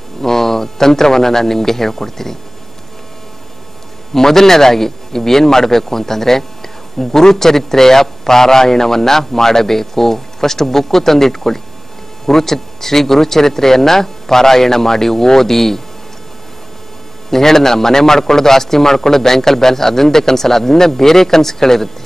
ತಂತ್ರವನ್ನ ನಾನು ನಿಮ್ಗೆ ಹೇಳ್ಕೊಡ್ತೀನಿ. ಮೊದಲನೇದಾಗಿ ಇವು ಏನು ಮಾಡಬೇಕು ಅಂತಂದ್ರೆ ಗುರುಚರಿತ್ರೆಯ ಪಾರಾಯಣವನ್ನ ಮಾಡಬೇಕು. ಫಸ್ಟ್ ಬುಕ್ಕು ತಂದಿಟ್ಕೊಳ್ಳಿ. ಗುರು ಶ್ರೀ ಗುರುಚರಿತ್ರೆಯನ್ನ ಪಾರಾಯಣ ಮಾಡಿ ಓದಿ. ನೀನು ಹೇಳಿದ್ನಲ್ಲ ಮನೆ ಮಾಡ್ಕೊಳ್ಳೋದು, ಆಸ್ತಿ ಮಾಡ್ಕೊಳ್ಳೋದು, ಬ್ಯಾಂಕಲ್ಲಿ ಬ್ಯಾಲೆನ್ಸ್ ಅದನ್ನೇ ಕನಸಲ್ಲ, ಅದನ್ನೇ ಬೇರೆ ಕನಸುಗಳಿರುತ್ತೆ.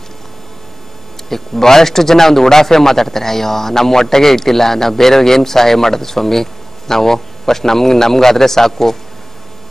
ಈಗ ಬಹಳಷ್ಟು ಜನ ಒಂದು ಉಡಾಫೆ ಮಾತಾಡ್ತಾರೆ, ಅಯ್ಯೋ ನಮ್ಮ ಹೊಟ್ಟೆಗೆ ಇಟ್ಟಿಲ್ಲ, ನಾವು ಬೇರೆಯವ್ರಿಗೆ ಏನು ಸಹಾಯ ಮಾಡೋದು ಸ್ವಾಮಿ? ನಾವು ಫಸ್ಟ್ ನಮ್ಗೆ, ನಮ್ಗಾದ್ರೆ ಸಾಕು.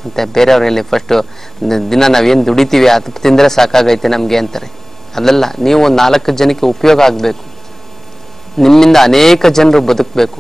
ಮತ್ತೆ ಬೇರೆಯವ್ರಲ್ಲಿ ಫಸ್ಟ್ ದಿನ ನಾವೇನು ದುಡಿತೀವಿ ಅದು ತಿಂದರೆ ಸಾಕಾಗೈತೆ ನಮಗೆ ಅಂತಾರೆ. ಅದಲ್ಲ, ನೀವು ಒಂದು ನಾಲ್ಕು ಜನಕ್ಕೆ ಉಪಯೋಗ ಆಗಬೇಕು. ನಿಮ್ಮಿಂದ ಅನೇಕ ಜನರು ಬದುಕಬೇಕು.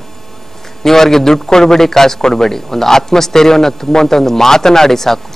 ನೀವು ಅವ್ರಿಗೆ ದುಡ್ಡು ಕೊಡಬೇಡಿ, ಕಾಸು ಕೊಡಬೇಡಿ. ಒಂದು ಆತ್ಮಸ್ಥೈರ್ಯವನ್ನು ತುಂಬುವಂಥ ಒಂದು ಮಾತನಾಡಿ ಸಾಕು.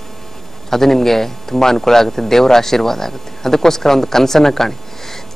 ಅದು ನಿಮಗೆ ತುಂಬಾ ಅನುಕೂಲ ಆಗುತ್ತೆ, ದೇವರ ಆಶೀರ್ವಾದ ಆಗುತ್ತೆ. ಅದಕ್ಕೋಸ್ಕರ ಒಂದು ಕನಸನ್ನ ಕಾಣಿ.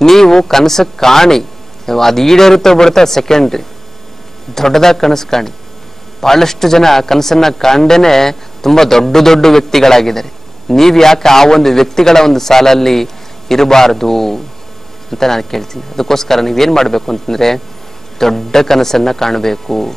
ನೀವು ಕನಸು ಕಾಣಿ. ಅದು ಈಡೇರುತ್ತೋ ಬಿಡುತ್ತೋ ಸೆಕೆಂಡ್ರಿ ದೊಡ್ಡದಾಗಿ ಕನಸು ಕಾಣಿ. ಬಹಳಷ್ಟು ಜನ ಕನಸನ್ನ ಕಂಡೇನೆ ತುಂಬಾ ದೊಡ್ಡ ದೊಡ್ಡ ವ್ಯಕ್ತಿಗಳಾಗಿದ್ದಾರೆ. ನೀವು ಯಾಕೆ ಆ ಒಂದು ವ್ಯಕ್ತಿಗಳ ಒಂದು ಸಾಲಲ್ಲಿ ಇರಬಾರದು ಅಂತ ನಾನು ಕೇಳ್ತೀನಿ. ಅದಕ್ಕೋಸ್ಕರ ನೀವೇನ್ ಮಾಡಬೇಕು ಅಂತಂದ್ರೆ ದೊಡ್ಡ ಕನಸನ್ನ ಕಾಣಬೇಕು.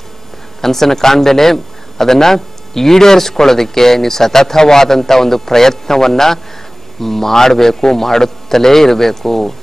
ಕನಸನ್ನ ಕಾಣ್ಮೇಲೆ ಅದನ್ನ ಈಡೇರಿಸ್ಕೊಳ್ಳೋದಕ್ಕೆ ನೀವು ಸತತವಾದಂಥ ಒಂದು ಪ್ರಯತ್ನವನ್ನ ಮಾಡಬೇಕು, ಮಾಡುತ್ತಲೇ ಇರಬೇಕು.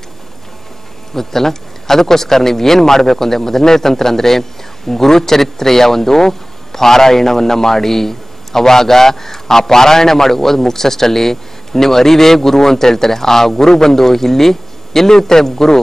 ಗೊತ್ತಲ್ಲ? ಅದಕ್ಕೋಸ್ಕರ ನೀವು ಏನು ಮಾಡಬೇಕು ಅಂದ್ರೆ ಮೊದಲನೇ ತಂತ್ರ ಅಂದ್ರೆ ಗುರು ಚರಿತ್ರೆಯ ಒಂದು ಪಾರಾಯಣವನ್ನ ಮಾಡಿ. ಅವಾಗ ಆ ಪಾರಾಯಣ ಮಾಡಿ ಓದ್ ಮುಗಿಸಷ್ಟಲ್ಲಿ ನಿಮ್ಮ ಅರಿವೇ ಗುರು ಅಂತ ಹೇಳ್ತಾರೆ. ಆ ಗುರು ಬಂದು ಇಲ್ಲಿ ಎಲ್ಲಿರುತ್ತೆ ಗುರು?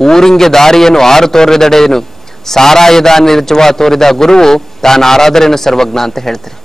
ಊರಿಂಗೆ ದಾರಿಯನ್ನು ಆರು ತೋರಿದಡೇನು ಸಾರಾಯದ ನಿರ್ಜವ ತೋರಿದ ಗುರುವು ತಾನು ಆರಾಧರೇನು ಸರ್ವಜ್ಞ ಅಂತ ಹೇಳ್ತಾರೆ.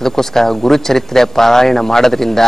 ಅದಕ್ಕೋಸ್ಕರ ಗುರು ಚರಿತ್ರೆ ಪಾರಾಯಣ ಮಾಡೋದ್ರಿಂದ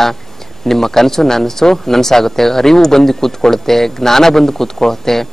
ನಿಮ್ಮ ಕನಸು ನನಸು ನನಸಾಗುತ್ತೆ. ಅರಿವು ಬಂದು ಕೂತ್ಕೊಳ್ಳುತ್ತೆ, ಜ್ಞಾನ ಬಂದು ಕೂತ್ಕೊಳ್ಳುತ್ತೆ.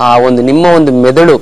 ಆ ಒಂದು ನಿಮ್ಮ ಒಂದು ಮೆದುಳು,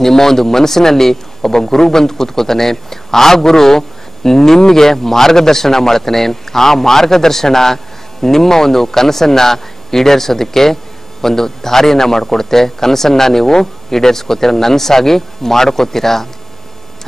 ನಿಮ್ಮ ಒಂದು ಮನಸ್ಸಿನಲ್ಲಿ ಒಬ್ಬ ಗುರು ಬಂದು ಕೂತ್ಕೋತಾನೆ, ಆ ಗುರು ನಿಮಗೆ ಮಾರ್ಗದರ್ಶನ ಮಾಡ್ತಾನೆ. ಆ ಮಾರ್ಗದರ್ಶನ ನಿಮ್ಮ ಒಂದು ಕನಸನ್ನ ಈಡೇರಿಸೋದಕ್ಕೆ ಒಂದು ದಾರಿಯನ್ನ ಮಾಡಿಕೊಡುತ್ತೆ. ಕನಸನ್ನ ನೀವು ಈಡೇರಿಸ್ಕೋತೀರಾ, ನನ್ಸಾಗಿ ಮಾಡ್ಕೋತೀರಾ?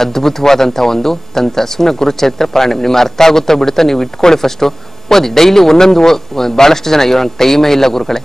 ಅದ್ಭುತವಾದಂಥ ಒಂದು ತಂತ್ರ. ಸುಮ್ಮನೆ ಗುರುಚರಿತ್ರ ಪ್ರಾಣಿ ನಿಮ್ಮ ಅರ್ಥ ಆಗುತ್ತೋ ಬಿಡುತ್ತೋ ನೀವು ಇಟ್ಕೊಳ್ಳಿ ಫಸ್ಟು ಓದಿ. ಡೈಲಿ ಒಂದೊಂದು ಬಹಳಷ್ಟು ಜನ ಇವಾಗ ಟೈಮೇ ಇಲ್ಲ ಗುರುಗಳೇ.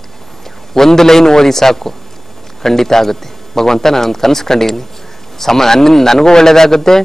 ಒಂದು ಲೈನ್ ಓದಿ ಸಾಕು. ಖಂಡಿತ ಆಗುತ್ತೆ. ಭಗವಂತ, ನಾನೊಂದು ಕನಸು ಕಂಡಿದ್ದೀನಿ. ಸಮ ನನ್ನ ನನಗೂ ಒಳ್ಳೇದಾಗುತ್ತೆ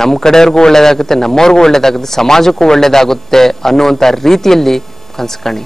ನಮ್ಮ ಕಡೆಯವ್ರಿಗೂ ಒಳ್ಳೇದಾಗುತ್ತೆ, ನಮ್ಮವ್ರಿಗೂ ಒಳ್ಳೇದಾಗುತ್ತೆ, ಸಮಾಜಕ್ಕೂ ಒಳ್ಳೇದಾಗುತ್ತೆ ಅನ್ನುವಂಥ ರೀತಿಯಲ್ಲಿ ಕನಸು ಕಣಿ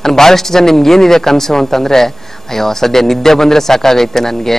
ನಾನು ಭಾಳಷ್ಟು ಜನ ನಿಮ್ಗೆ ಏನಿದೆ ಕನಸು ಅಂತಂದ್ರೆ, ಅಯ್ಯೋ, ಸದ್ಯ ನಿದ್ದೆ ಬಂದ್ರೆ ಸಾಕಾಗೈತೆ ನನಗೆ.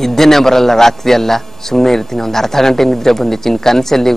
ನಿದ್ದೆನೇ ಬರಲ್ಲ, ರಾತ್ರಿ ಅಲ್ಲ ಸುಮ್ಮನೆ ಇರ್ತೀನಿ. ಒಂದು ಅರ್ಧ ಗಂಟೆ ನಿದ್ರೆ ಬಂದಿತ್ತು ಇನ್ನು ಕನಸಲ್ಲಿ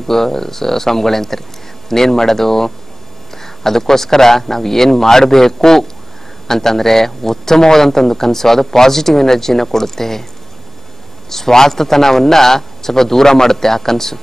ಸ್ವಾಮಿಗಳೇ ಅಂತಾರೆ. ನಾನೇನು ಮಾಡೋದು? ಅದಕ್ಕೋಸ್ಕರ ನಾವು ಏನು ಮಾಡಬೇಕು ಅಂತಂದ್ರೆ ಉತ್ತಮವಾದಂಥ ಒಂದು ಕನಸು, ಅದು ಪಾಸಿಟಿವ್ ಎನರ್ಜಿನ ಕೊಡುತ್ತೆ. ಸ್ವಾರ್ಥತನವನ್ನ ಸ್ವಲ್ಪ ದೂರ ಮಾಡುತ್ತೆ ಆ ಕನಸು.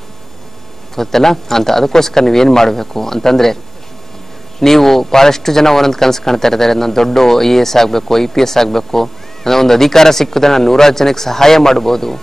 ಗೊತ್ತಲ್ಲ? ಅಂತ ಅದಕ್ಕೋಸ್ಕರ ನೀವೇನು ಮಾಡಬೇಕು ಅಂತಂದ್ರೆ, ನೀವು ಭಾಳಷ್ಟು ಜನ ಒಂದೊಂದು ಕನಸು ಕಾಣ್ತಾ ಇರ್ತಾರೆ. ನಾನು ದೊಡ್ಡ ಐ ಎ ಎಸ್ ಆಗಬೇಕು, ಐ ಪಿ ಎಸ್ ಆಗಬೇಕು ನನ್ನ ಒಂದು ಅಧಿಕಾರ ಸಿಕ್ಕಿದ್ರೆ ನಾನು ನೂರಾರು ಜನಕ್ಕೆ ಸಹಾಯ ಮಾಡ್ಬೋದು.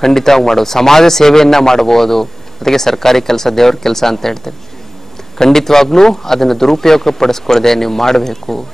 ಖಂಡಿತವಾಗಿ ಮಾಡ್ಬೋದು. ಸಮಾಜ ಸೇವೆಯನ್ನು ಮಾಡಬಹುದು ಅದಕ್ಕೆ ಸರ್ಕಾರಿ ಕೆಲಸ, ದೇವ್ರ ಕೆಲಸ ಅಂತ ಹೇಳ್ತೇವೆ ಖಂಡಿತವಾಗ್ಲೂ ಅದನ್ನು ದುರುಪಯೋಗ ಪಡಿಸ್ಕೊಳ್ಳದೆ ನೀವು ಮಾಡಬೇಕು.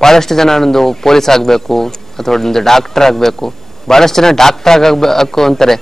ಭಾಳಷ್ಟು ಜನ ಒಂದು ಪೊಲೀಸ್ ಆಗಬೇಕು, ಅಥವಾ ಒಂದು ಡಾಕ್ಟರ್ ಆಗಬೇಕು. ಬಹಳಷ್ಟು ಜನ ಡಾಕ್ಟರ್ ಆಗಬೇಕು ಅಂತಾರೆ.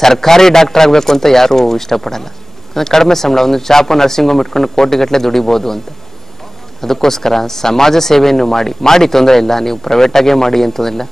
ಸರ್ಕಾರಿ ಡಾಕ್ಟರ್ ಆಗಬೇಕು ಅಂತ ಯಾರು ಇಷ್ಟಪಡಲ್ಲ. ಕಡಿಮೆ ಸಂಬಳ, ಒಂದು ಚಾಪು ನರ್ಸಿಂಗ್ ಹೋಮ್ ಇಟ್ಕೊಂಡು ಕೋಟಿಗಟ್ಟಲೆ ದುಡಿಬೋದು ಅಂತ. ಅದಕ್ಕೋಸ್ಕರ ಸಮಾಜ ಸೇವೆಯನ್ನು ಮಾಡಿ ಮಾಡಿ ತೊಂದರೆ ಇಲ್ಲ, ನೀವು ಪ್ರೈವೇಟಾಗೇ ಮಾಡಿ ಅಂತಂದಿಲ್ಲ.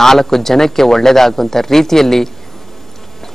ನಾಲ್ಕು ಜನಕ್ಕೆ ಒಳ್ಳೆಯದಾಗುವಂಥ ರೀತಿಯಲ್ಲಿ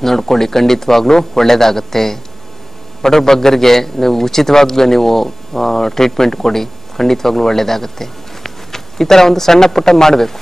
ನೋಡ್ಕೊಳ್ಳಿ, ಖಂಡಿತವಾಗ್ಲೂ ಒಳ್ಳೆಯದಾಗುತ್ತೆ ಬಡವ್ರ ಬಗ್ಗರಿಗೆ ನೀವು ಉಚಿತವಾಗಿ ನೀವು ಟ್ರೀಟ್ಮೆಂಟ್ ಕೊಡಿ, ಖಂಡಿತವಾಗ್ಲೂ ಒಳ್ಳೆಯದಾಗುತ್ತೆ ಈ ಥರ ಒಂದು ಸಣ್ಣ ಪುಟ್ಟ ಮಾಡಬೇಕು.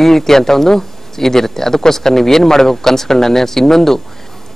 ಈ ರೀತಿಯಂಥ ಒಂದು ಇದಿರುತ್ತೆ. ಅದಕ್ಕೋಸ್ಕರ ನೀವು ಏನು ಮಾಡಬೇಕು ಕನಸುಗಳನ್ನ ನೆನೆಸಿ, ಇನ್ನೊಂದು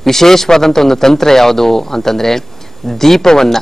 ವಿಶೇಷವಾದಂಥ ಒಂದು ತಂತ್ರ ಯಾವುದು ಅಂತಂದ್ರೆ ದೀಪವನ್ನ,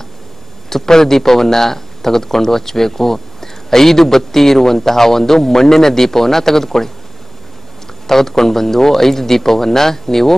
ತುಪ್ಪದ ದೀಪವನ್ನ ತೆಗೆದುಕೊಂಡು ಹಚ್ಚಬೇಕು. ಐದು ಬತ್ತಿ ಇರುವಂತಹ ಒಂದು ಮಣ್ಣಿನ ದೀಪವನ್ನ ತೆಗೆದುಕೊಳ್ಳಿ. ತೆಗೆದುಕೊಂಡು ಬಂದು ಐದು ದೀಪವನ್ನ ನೀವು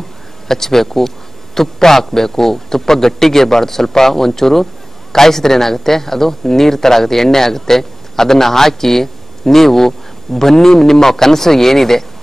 ಹಚ್ಚಬೇಕು. ತುಪ್ಪ ಹಾಕಬೇಕು. ತುಪ್ಪ ಗಟ್ಟಿಗೆ ಇರಬಾರ್ದು. ಸ್ವಲ್ಪ ಒಂಚೂರು ಕಾಯಿಸಿದ್ರೆ ಏನಾಗುತ್ತೆ? ಅದು ನೀರು ಥರ ಆಗುತ್ತೆ, ಎಣ್ಣೆ ಆಗುತ್ತೆ. ಅದನ್ನ ಹಾಕಿ ನೀವು ಬನ್ನಿ, ನಿಮ್ಮ ಕನಸು ಏನಿದೆ?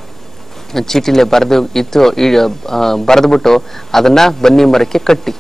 ಚೀಟಿಲೆ ಬರೆದು ಇತ್ತು ಬರೆದ್ಬಿಟ್ಟು ಅದನ್ನ ಬನ್ನಿ ಮರಕ್ಕೆ ಕಟ್ಟಿ,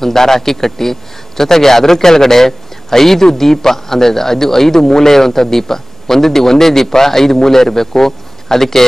ಒಂದು ದಾರ ಹಾಕಿ ಕಟ್ಟಿ. ಜೊತೆಗೆ ಅದ್ರ ಕೆಳಗಡೆ ಐದು ದೀಪ, ಅಂದ್ರೆ ಅದು ಐದು ಮೂಲೆ ಇರುವಂತ ದೀಪ, ಒಂದು ಒಂದೇ ದೀಪ, ಐದು ಮೂಲೆ ಇರಬೇಕು. ಅದಕ್ಕೆ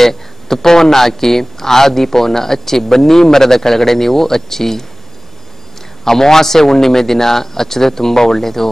ತುಪ್ಪವನ್ನ ಹಾಕಿ ಆ ದೀಪವನ್ನ ಹಚ್ಚಿ, ಬನ್ನಿ ಮರದ ಕೆಳಗಡೆ ನೀವು ಹಚ್ಚಿ. ಅಮಾವಾಸ್ಯೆ ಹುಣ್ಣಿಮೆ ದಿನ ಹಚ್ಚಿದ್ರೆ ತುಂಬಾ ಒಳ್ಳೇದು.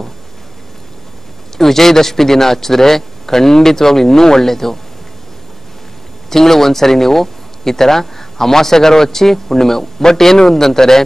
ವಿಜಯದಶಮಿ ದಿನ ಹಚ್ಚಿದ್ರೆ ಖಂಡಿತವಾಗ್ಲೂ ಇನ್ನೂ ಒಳ್ಳೇದು. ತಿಂಗಳು ಒಂದ್ಸರಿ ನೀವು ಈ ತರ ಅಮಾವಾಸ್ಯೆಗಾರು ಹಚ್ಚಿ ಹುಣ್ಣಿಮೆ. ಬಟ್ ಏನು ಅಂತಂತಾರೆ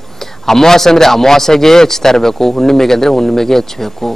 ಅಮಾವಾಸ್ಯೆ ಅಂದ್ರೆ ಅಮಾವಾಸ್ಯೆಗೆ ಹಚ್ತಾ ಇರಬೇಕು. ಹುಣ್ಣಿಮೆಗೆ ಅಂದ್ರೆ ಹುಣ್ಣಿಮೆಗೆ ಹಚ್ಚಬೇಕು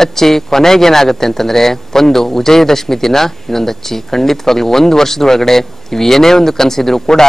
ಹಚ್ಚಿ ಕೊನೆಗೆ ಏನಾಗುತ್ತೆ ಅಂತಂದ್ರೆ, ಒಂದು ವಿಜಯದಶಮಿ ದಿನ, ಇನ್ನೊಂದು ಹಚ್ಚಿ. ಖಂಡಿತವಾಗ್ಲೂ ಒಂದು ವರ್ಷದ ಒಳಗಡೆ ಇವು ಏನೇ ಒಂದು ಕನಸಿದ್ರು ಕೂಡ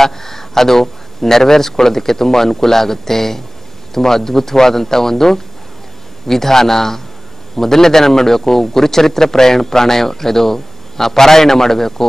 ಅದು ನೆರವೇರಿಸ್ಕೊಳ್ಳೋದಕ್ಕೆ ತುಂಬಾ ಅನುಕೂಲ ಆಗುತ್ತೆ. ತುಂಬಾ ಅದ್ಭುತವಾದಂತ ಒಂದು ವಿಧಾನ. ಮೊದಲನೇದೇನ ಮಾಡಬೇಕು? ಗುರುಚರಿತ್ರ ಪ್ರಯಾಣ ಪ್ರಾಣಾಯ ಇದು ಪಾರಾಯಣ ಮಾಡಬೇಕು.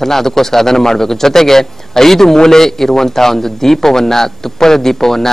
ಅಲ್ಲ ಅದಕ್ಕೋಸ್ಕರ ಅದನ್ನು ಮಾಡಬೇಕು. ಜೊತೆಗೆ ಐದು ಮೂಲೆ ಇರುವಂತಹ ಒಂದು ದೀಪವನ್ನ, ತುಪ್ಪದ ದೀಪವನ್ನ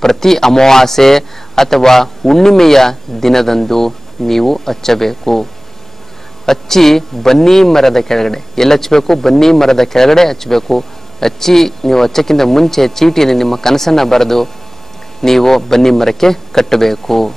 ಪ್ರತಿ ಅಮಾವಾಸ್ಯೆ ಅಥವಾ ಹುಣ್ಣಿಮೆಯ ದಿನದಂದು ನೀವು ಹಚ್ಚಬೇಕು. ಹಚ್ಚಿ ಬನ್ನಿ ಮರದ ಕೆಳಗಡೆ. ಎಲ್ಲಿ ಹಚ್ಚಬೇಕು? ಬನ್ನಿ ಮರದ ಕೆಳಗಡೆ ಹಚ್ಚಬೇಕು. ಹಚ್ಚಿ ನೀವು ಹಚ್ಚಕ್ಕಿಂತ ಮುಂಚೆ ಚೀಟಿಯಲ್ಲಿ ನಿಮ್ಮ ಕನಸನ್ನು ಬರೆದು ನೀವು ಬನ್ನಿ ಮರಕ್ಕೆ ಕಟ್ಟಬೇಕು.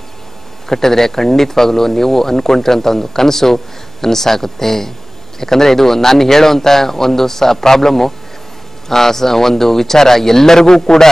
ಕಟ್ಟಿದ್ರೆ ಖಂಡಿತವಾಗಲೂ ನೀವು ಅಂದ್ಕೊಂಡಿರೋಂಥ ಒಂದು ಕನಸು ನನಸಾಗುತ್ತೆ. ಯಾಕಂದ್ರೆ ಇದು ನಾನು ಹೇಳುವಂಥ ಒಂದು ಸ ಪ್ರಾಬ್ಲಮ್ಮು ಒಂದು ವಿಚಾರ ಎಲ್ಲರಿಗೂ ಕೂಡ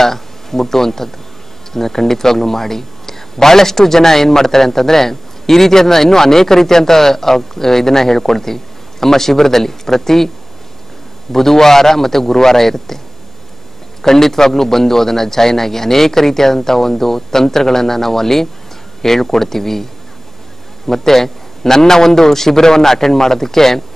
ಮುಟ್ಟುವಂಥದ್ದು. ಅಂದರೆ ಖಂಡಿತವಾಗ್ಲೂ ಮಾಡಿ. ಬಹಳಷ್ಟು ಜನ ಏನು ಮಾಡ್ತಾರೆ ಅಂತಂದ್ರೆ ಈ ರೀತಿಯಾದ ಇನ್ನೂ ಅನೇಕ ರೀತಿಯಂಥ ಇದನ್ನ ಹೇಳ್ಕೊಡ್ತೀವಿ. ನಮ್ಮ ಶಿಬಿರದಲ್ಲಿ ಪ್ರತಿ ಬುಧವಾರ ಮತ್ತೆ ಗುರುವಾರ ಇರುತ್ತೆ. ಖಂಡಿತವಾಗ್ಲೂ ಬಂದು ಅದನ್ನ ಜಾಯಿನ್ ಆಗಿ ಅನೇಕ ರೀತಿಯಾದಂಥ ಒಂದು ತಂತ್ರಗಳನ್ನ ನಾವು ಅಲ್ಲಿ ಹೇಳ್ಕೊಡ್ತೀವಿ. ಮತ್ತೆ ನನ್ನ ಒಂದು ಶಿಬಿರವನ್ನು ಅಟೆಂಡ್ ಮಾಡೋದಕ್ಕೆ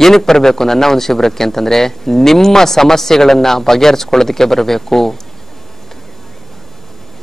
ಏನಕ್ಕೆ ಬರಬೇಕು ನನ್ನ ಒಂದು ಶಿಬಿರಕ್ಕೆ ಅಂತಂದ್ರೆ ನಿಮ್ಮ ಸಮಸ್ಯೆಗಳನ್ನ ಬಗೆಹರಿಸ್ಕೊಳ್ಳೋದಕ್ಕೆ ಬರಬೇಕು.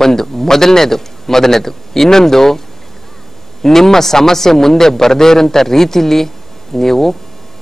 ಒಂದು, ಮೊದಲನೇದು ಮೊದಲನೇದು. ಇನ್ನೊಂದು, ನಿಮ್ಮ ಸಮಸ್ಯೆ ಮುಂದೆ ಬರದೇ ಇರೋಂಥ ರೀತಿಲಿ ನೀವು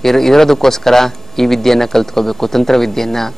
ಇರ, ಇರೋದಕ್ಕೋಸ್ಕರ ಈ ವಿದ್ಯೆಯನ್ನು ಕಲ್ತ್ಕೋಬೇಕು, ತಂತ್ರವಿದ್ಯೆಯನ್ನು.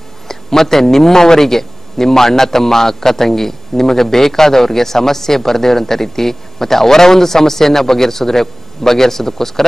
ಮತ್ತೆ ನಿಮ್ಮವರಿಗೆ, ನಿಮ್ಮ ಅಣ್ಣ, ತಮ್ಮ, ಅಕ್ಕ, ತಂಗಿ, ನಿಮಗೆ ಬೇಕಾದವ್ರಿಗೆ ಸಮಸ್ಯೆ ಬರದೇ ಇರೋಂಥ ರೀತಿ, ಮತ್ತೆ ಅವರ ಒಂದು ಸಮಸ್ಯೆಯನ್ನು ಬಗೆಹರಿಸಿದ್ರೆ, ಬಗೆಹರಿಸೋದಕ್ಕೋಸ್ಕರ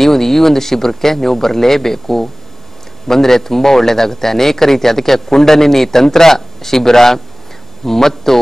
ನೀವು ಈ ಒಂದು ಶಿಬಿರಕ್ಕೆ ನೀವು ಬರಲೇಬೇಕು. ಬಂದರೆ ತುಂಬ ಒಳ್ಳೆಯದಾಗುತ್ತೆ ಅನೇಕ ರೀತಿ ಅದಕ್ಕೆ ಕುಂಡಲಿನಿ ತಂತ್ರ ಶಿಬಿರ ಮತ್ತು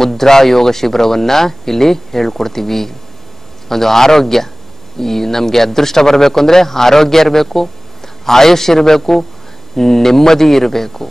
ಮುದ್ರಾ ಯೋಗ ಶಿಬಿರವನ್ನು ಇಲ್ಲಿ ಹೇಳ್ಕೊಡ್ತೀವಿ. ಒಂದು ಆರೋಗ್ಯ. ಈ ನಮಗೆ ಅದೃಷ್ಟ ಬರಬೇಕು ಅಂದರೆ ಆರೋಗ್ಯ ಇರಬೇಕು, ಆಯುಷ್ ಇರಬೇಕು, ನೆಮ್ಮದಿ ಇರಬೇಕು,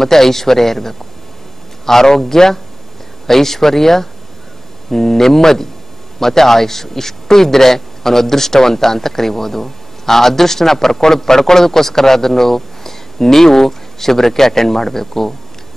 ಮತ್ತು ಐಶ್ವರ್ಯ ಇರಬೇಕು. ಆರೋಗ್ಯ, ಐಶ್ವರ್ಯ, ನೆಮ್ಮದಿ, ಮತ್ತು ಆಯುಷ್. ಇಷ್ಟು ಇದ್ರೆ ಅವನು ಅದೃಷ್ಟವಂತ ಅಂತ ಕರಿಬೋದು. ಆ ಅದೃಷ್ಟನ ಪಡ್ಕೊಳ್ಳೋ ಪಡ್ಕೊಳ್ಳೋದಕ್ಕೋಸ್ಕರ ಅದನ್ನು ನೀವು ಶಿಬಿರಕ್ಕೆ ಅಟೆಂಡ್ ಮಾಡಬೇಕು.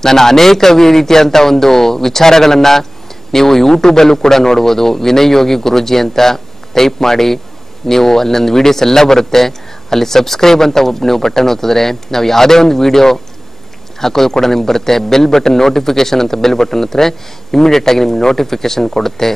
ನಾನು ಅನೇಕ ರೀತಿಯಾದಂಥ ಒಂದು ವಿಚಾರಗಳನ್ನ ನೀವು ಯೂಟ್ಯೂಬಲ್ಲೂ ಕೂಡ ನೋಡ್ಬೋದು. ವಿನಯ್ ಯೋಗಿ ಗುರುಜಿ ಅಂತ ಟೈಪ್ ಮಾಡಿ ನೀವು ಅಲ್ಲಿ ನನ್ನ ವೀಡಿಯೋಸ್ ಎಲ್ಲ ಬರುತ್ತೆ. ಅಲ್ಲಿ ಸಬ್ಸ್ಕ್ರೈಬ್ ಅಂತ ನೀವು ಬಟನ್ ಒತ್ತಿದ್ರೆ ನಾವು ಯಾವುದೇ ಒಂದು ವಿಡಿಯೋ ಹಾಕೋದು ಕೂಡ ನಿಮ್ಗೆ ಬರುತ್ತೆ. ಬೆಲ್ ಬಟನ್ ನೋಟಿಫಿಕೇಶನ್ ಅಂತ ಬೆಲ್ ಬಟನ್ ಹತ್ರ ಇಮ್ಮಿಡಿಯೇಟಾಗಿ ನಿಮ್ಗೆ ನೋಟಿಫಿಕೇಶನ್ ಕೊಡುತ್ತೆ.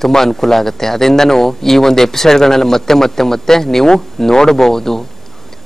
ತುಂಬಾ ಅನುಕೂಲ ಆಗುತ್ತೆ. ಅದರಿಂದನೂ ಈ ಒಂದು ಎಪಿಸೋಡ್ಗಳನ್ನೆಲ್ಲ ಮತ್ತೆ ಮತ್ತೆ ಮತ್ತೆ ನೀವು ನೋಡಬಹುದು.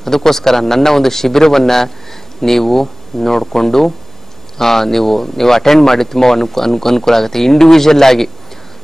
ಅದಕ್ಕೋಸ್ಕರ ನನ್ನ ಒಂದು ಶಿಬಿರವನ್ನ ನೀವು ನೋಡಿಕೊಂಡು ನೀವು ನೀವು ಅಟೆಂಡ್ ಮಾಡಿ ತುಂಬಾ ಅನುಕೂ ಅನುಕೂ- ಅನುಕೂಲ ಆಗುತ್ತೆ. ಇಂಡಿವಿಜುವಲ್ ಆಗಿ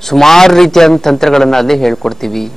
ಸುಮಾರು ರೀತಿಯ ತಂತ್ರಗಳನ್ನು ಅಲ್ಲಿ ಹೇಳ್ಕೊಡ್ತೀವಿ.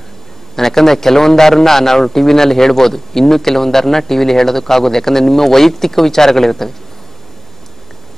ಯಾಕಂದ್ರೆ ಕೆಲವೊಂದಾರನ್ನ ನಾವು ಟಿವಿನಲ್ಲಿ ಹೇಳ್ಬೋದು. ಇನ್ನು ಕೆಲವೊಂದಾರನ್ನ ಟಿವಿಲಿ ಹೇಳೋದಕ್ಕಾಗೋದು ಯಾಕಂದ್ರೆ ನಿಮ್ಮ ವೈಯಕ್ತಿಕ ವಿಚಾರಗಳಿರ್ತವೆ.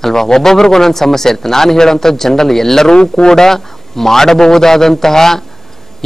ಅಲ್ವಾ? ಒಬ್ಬೊಬ್ರಿಗೂ ಒಂದೊಂದು ಸಮಸ್ಯೆ ಇರುತ್ತೆ. ನಾನು ಹೇಳುವಂತ ಜನರಲ್ ಎಲ್ಲರೂ ಕೂಡ ಮಾಡಬಹುದಾದಂತಹ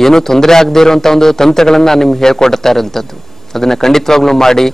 ಏನು ತೊಂದರೆ ಆಗದೇ ಇರುವಂಥ ಒಂದು ತಂತ್ರಗಳನ್ನು ನಾನು ನಿಮ್ಗೆ ಹೇಳ್ಕೊಡ್ತಾ ಇರೋಂಥದ್ದು ಅದನ್ನ ಖಂಡಿತವಾಗ್ಲೂ ಮಾಡಿ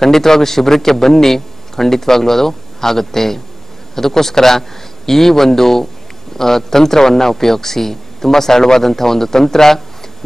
ಖಂಡಿತವಾಗ್ಲೂ ಶಿಬಿರಕ್ಕೆ ಬನ್ನಿ. ಖಂಡಿತವಾಗ್ಲೂ ಅದು ಆಗುತ್ತೆ. ಅದಕ್ಕೋಸ್ಕರ ಈ ಒಂದು ತಂತ್ರವನ್ನು ಉಪಯೋಗಿಸಿ. ತುಂಬಾ ಸರಳವಾದಂತಹ ಒಂದು ತಂತ್ರ,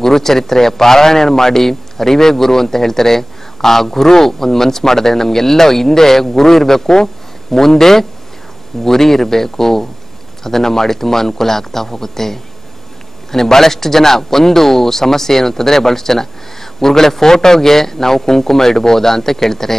ಗುರುಚರಿತ್ರೆಯ ಪಾರಾಯಣ ಮಾಡಿ, ಅರಿವೇ ಗುರು ಅಂತ ಹೇಳ್ತಾರೆ. ಆ ಗುರು ಒಂದು ಮನ್ಸು ಮಾಡಿದ್ರೆ ನಮ್ಗೆಲ್ಲ ಹಿಂದೆ ಗುರು ಇರಬೇಕು ಮುಂದೆ ಗುರಿ ಇರಬೇಕು. ಅದನ್ನು ಮಾಡಿ ತುಂಬ ಅನುಕೂಲ ಆಗ್ತಾ ಹೋಗುತ್ತೆ. ಅಂದರೆ ಭಾಳಷ್ಟು ಜನ, ಒಂದು ಸಮಸ್ಯೆ ಏನು ಅಂತಂದರೆ ಭಾಳಷ್ಟು ಜನ, ಗುರುಗಳೇ ಫೋಟೋಗೆ ನಾವು ಕುಂಕುಮ ಇಡ್ಬೋದಾ ಅಂತ ಕೇಳ್ತಾರೆ.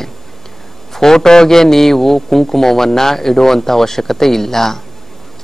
ಫೋಟೋಗೆ ನೀವು ಕುಂಕುಮವನ್ನು ಇಡುವಂಥ ಅವಶ್ಯಕತೆ ಇಲ್ಲ.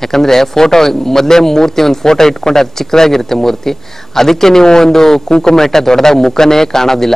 ಯಾಕಂದರೆ ಫೋಟೋ, ಮೊದಲೇ ಮೂರ್ತಿ, ಒಂದು ಫೋಟೋ ಇಟ್ಕೊಂಡು ಅದು ಚಿಕ್ಕದಾಗಿರುತ್ತೆ ಮೂರ್ತಿ. ಅದಕ್ಕೆ ನೀವು ಒಂದು ಕುಂಕುಮ ಇಟ್ಟ ದೊಡ್ಡದಾಗಿ ಮುಖನೇ ಕಾಣೋದಿಲ್ಲ.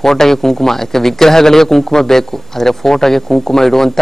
ಫೋಟೋಗೆ ಕುಂಕುಮ, ಯಾಕೆ ವಿಗ್ರಹಗಳಿಗೆ ಕುಂಕುಮ ಬೇಕು, ಆದರೆ ಫೋಟೋಗೆ ಕುಂಕುಮ ಇಡುವಂತ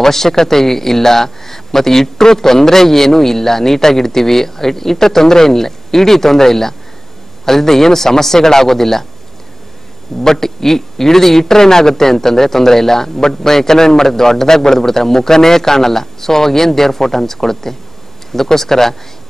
ಅವಶ್ಯಕತೆ ಇಲ್ಲ. ಮತ್ತೆ ಇಟ್ಟರು ತೊಂದರೆ ಏನೂ ಇಲ್ಲ, ನೀಟಾಗಿ ಇಡ್ತೀವಿ, ಇಟ್ಟರೆ ತೊಂದರೆ ಏನಿಲ್ಲ, ಇಡೀ ತೊಂದರೆ ಇಲ್ಲ. ಅದರಿಂದ ಏನು ಸಮಸ್ಯೆಗಳಾಗೋದಿಲ್ಲ. ಬಟ್ ಹಿಡಿದು ಇಟ್ಟರೆ ಏನಾಗುತ್ತೆ ಅಂತಂದ್ರೆ ತೊಂದರೆ ಇಲ್ಲ. ಬಟ್ ಕೆಲವು ಏನ್ ಮಾಡುತ್ತೆ ದೊಡ್ಡದಾಗಿ ಬೆಳೆದು ಬಿಡ್ತಾರೆ, ಮುಖನೇ ಕಾಣಲ್ಲ. ಸೊ ಅವಾಗ ಏನು ದೇವ್ರ ಫೋಟೋ ಅನ್ಸ್ಕೊಳ್ಳುತ್ತೆ ಅದಕ್ಕೋಸ್ಕರ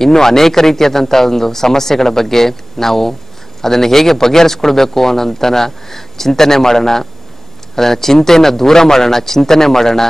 ಇನ್ನು ಅನೇಕ ರೀತಿಯಾದಂಥ ಒಂದು ಸಮಸ್ಯೆಗಳ ಬಗ್ಗೆ ನಾವು ಅದನ್ನು ಹೇಗೆ ಬಗೆಹರಿಸ್ಕೊಳ್ಬೇಕು ಅನ್ನೋಂತ ಚಿಂತನೆ ಮಾಡೋಣ, ಅದನ್ನು ಚಿಂತೆಯನ್ನು ದೂರ ಮಾಡೋಣ, ಚಿಂತನೆ ಮಾಡೋಣ.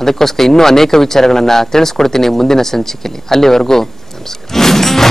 ಅದಕ್ಕೋಸ್ಕರ ಇನ್ನೂ ಅನೇಕ ವಿಚಾರಗಳನ್ನು ತಿಳಿಸ್ಕೊಡ್ತೀನಿ ಮುಂದಿನ ಸಂಚಿಕೆಯಲ್ಲಿ. ಅಲ್ಲಿವರೆಗೂ ನಮಸ್ಕಾರ.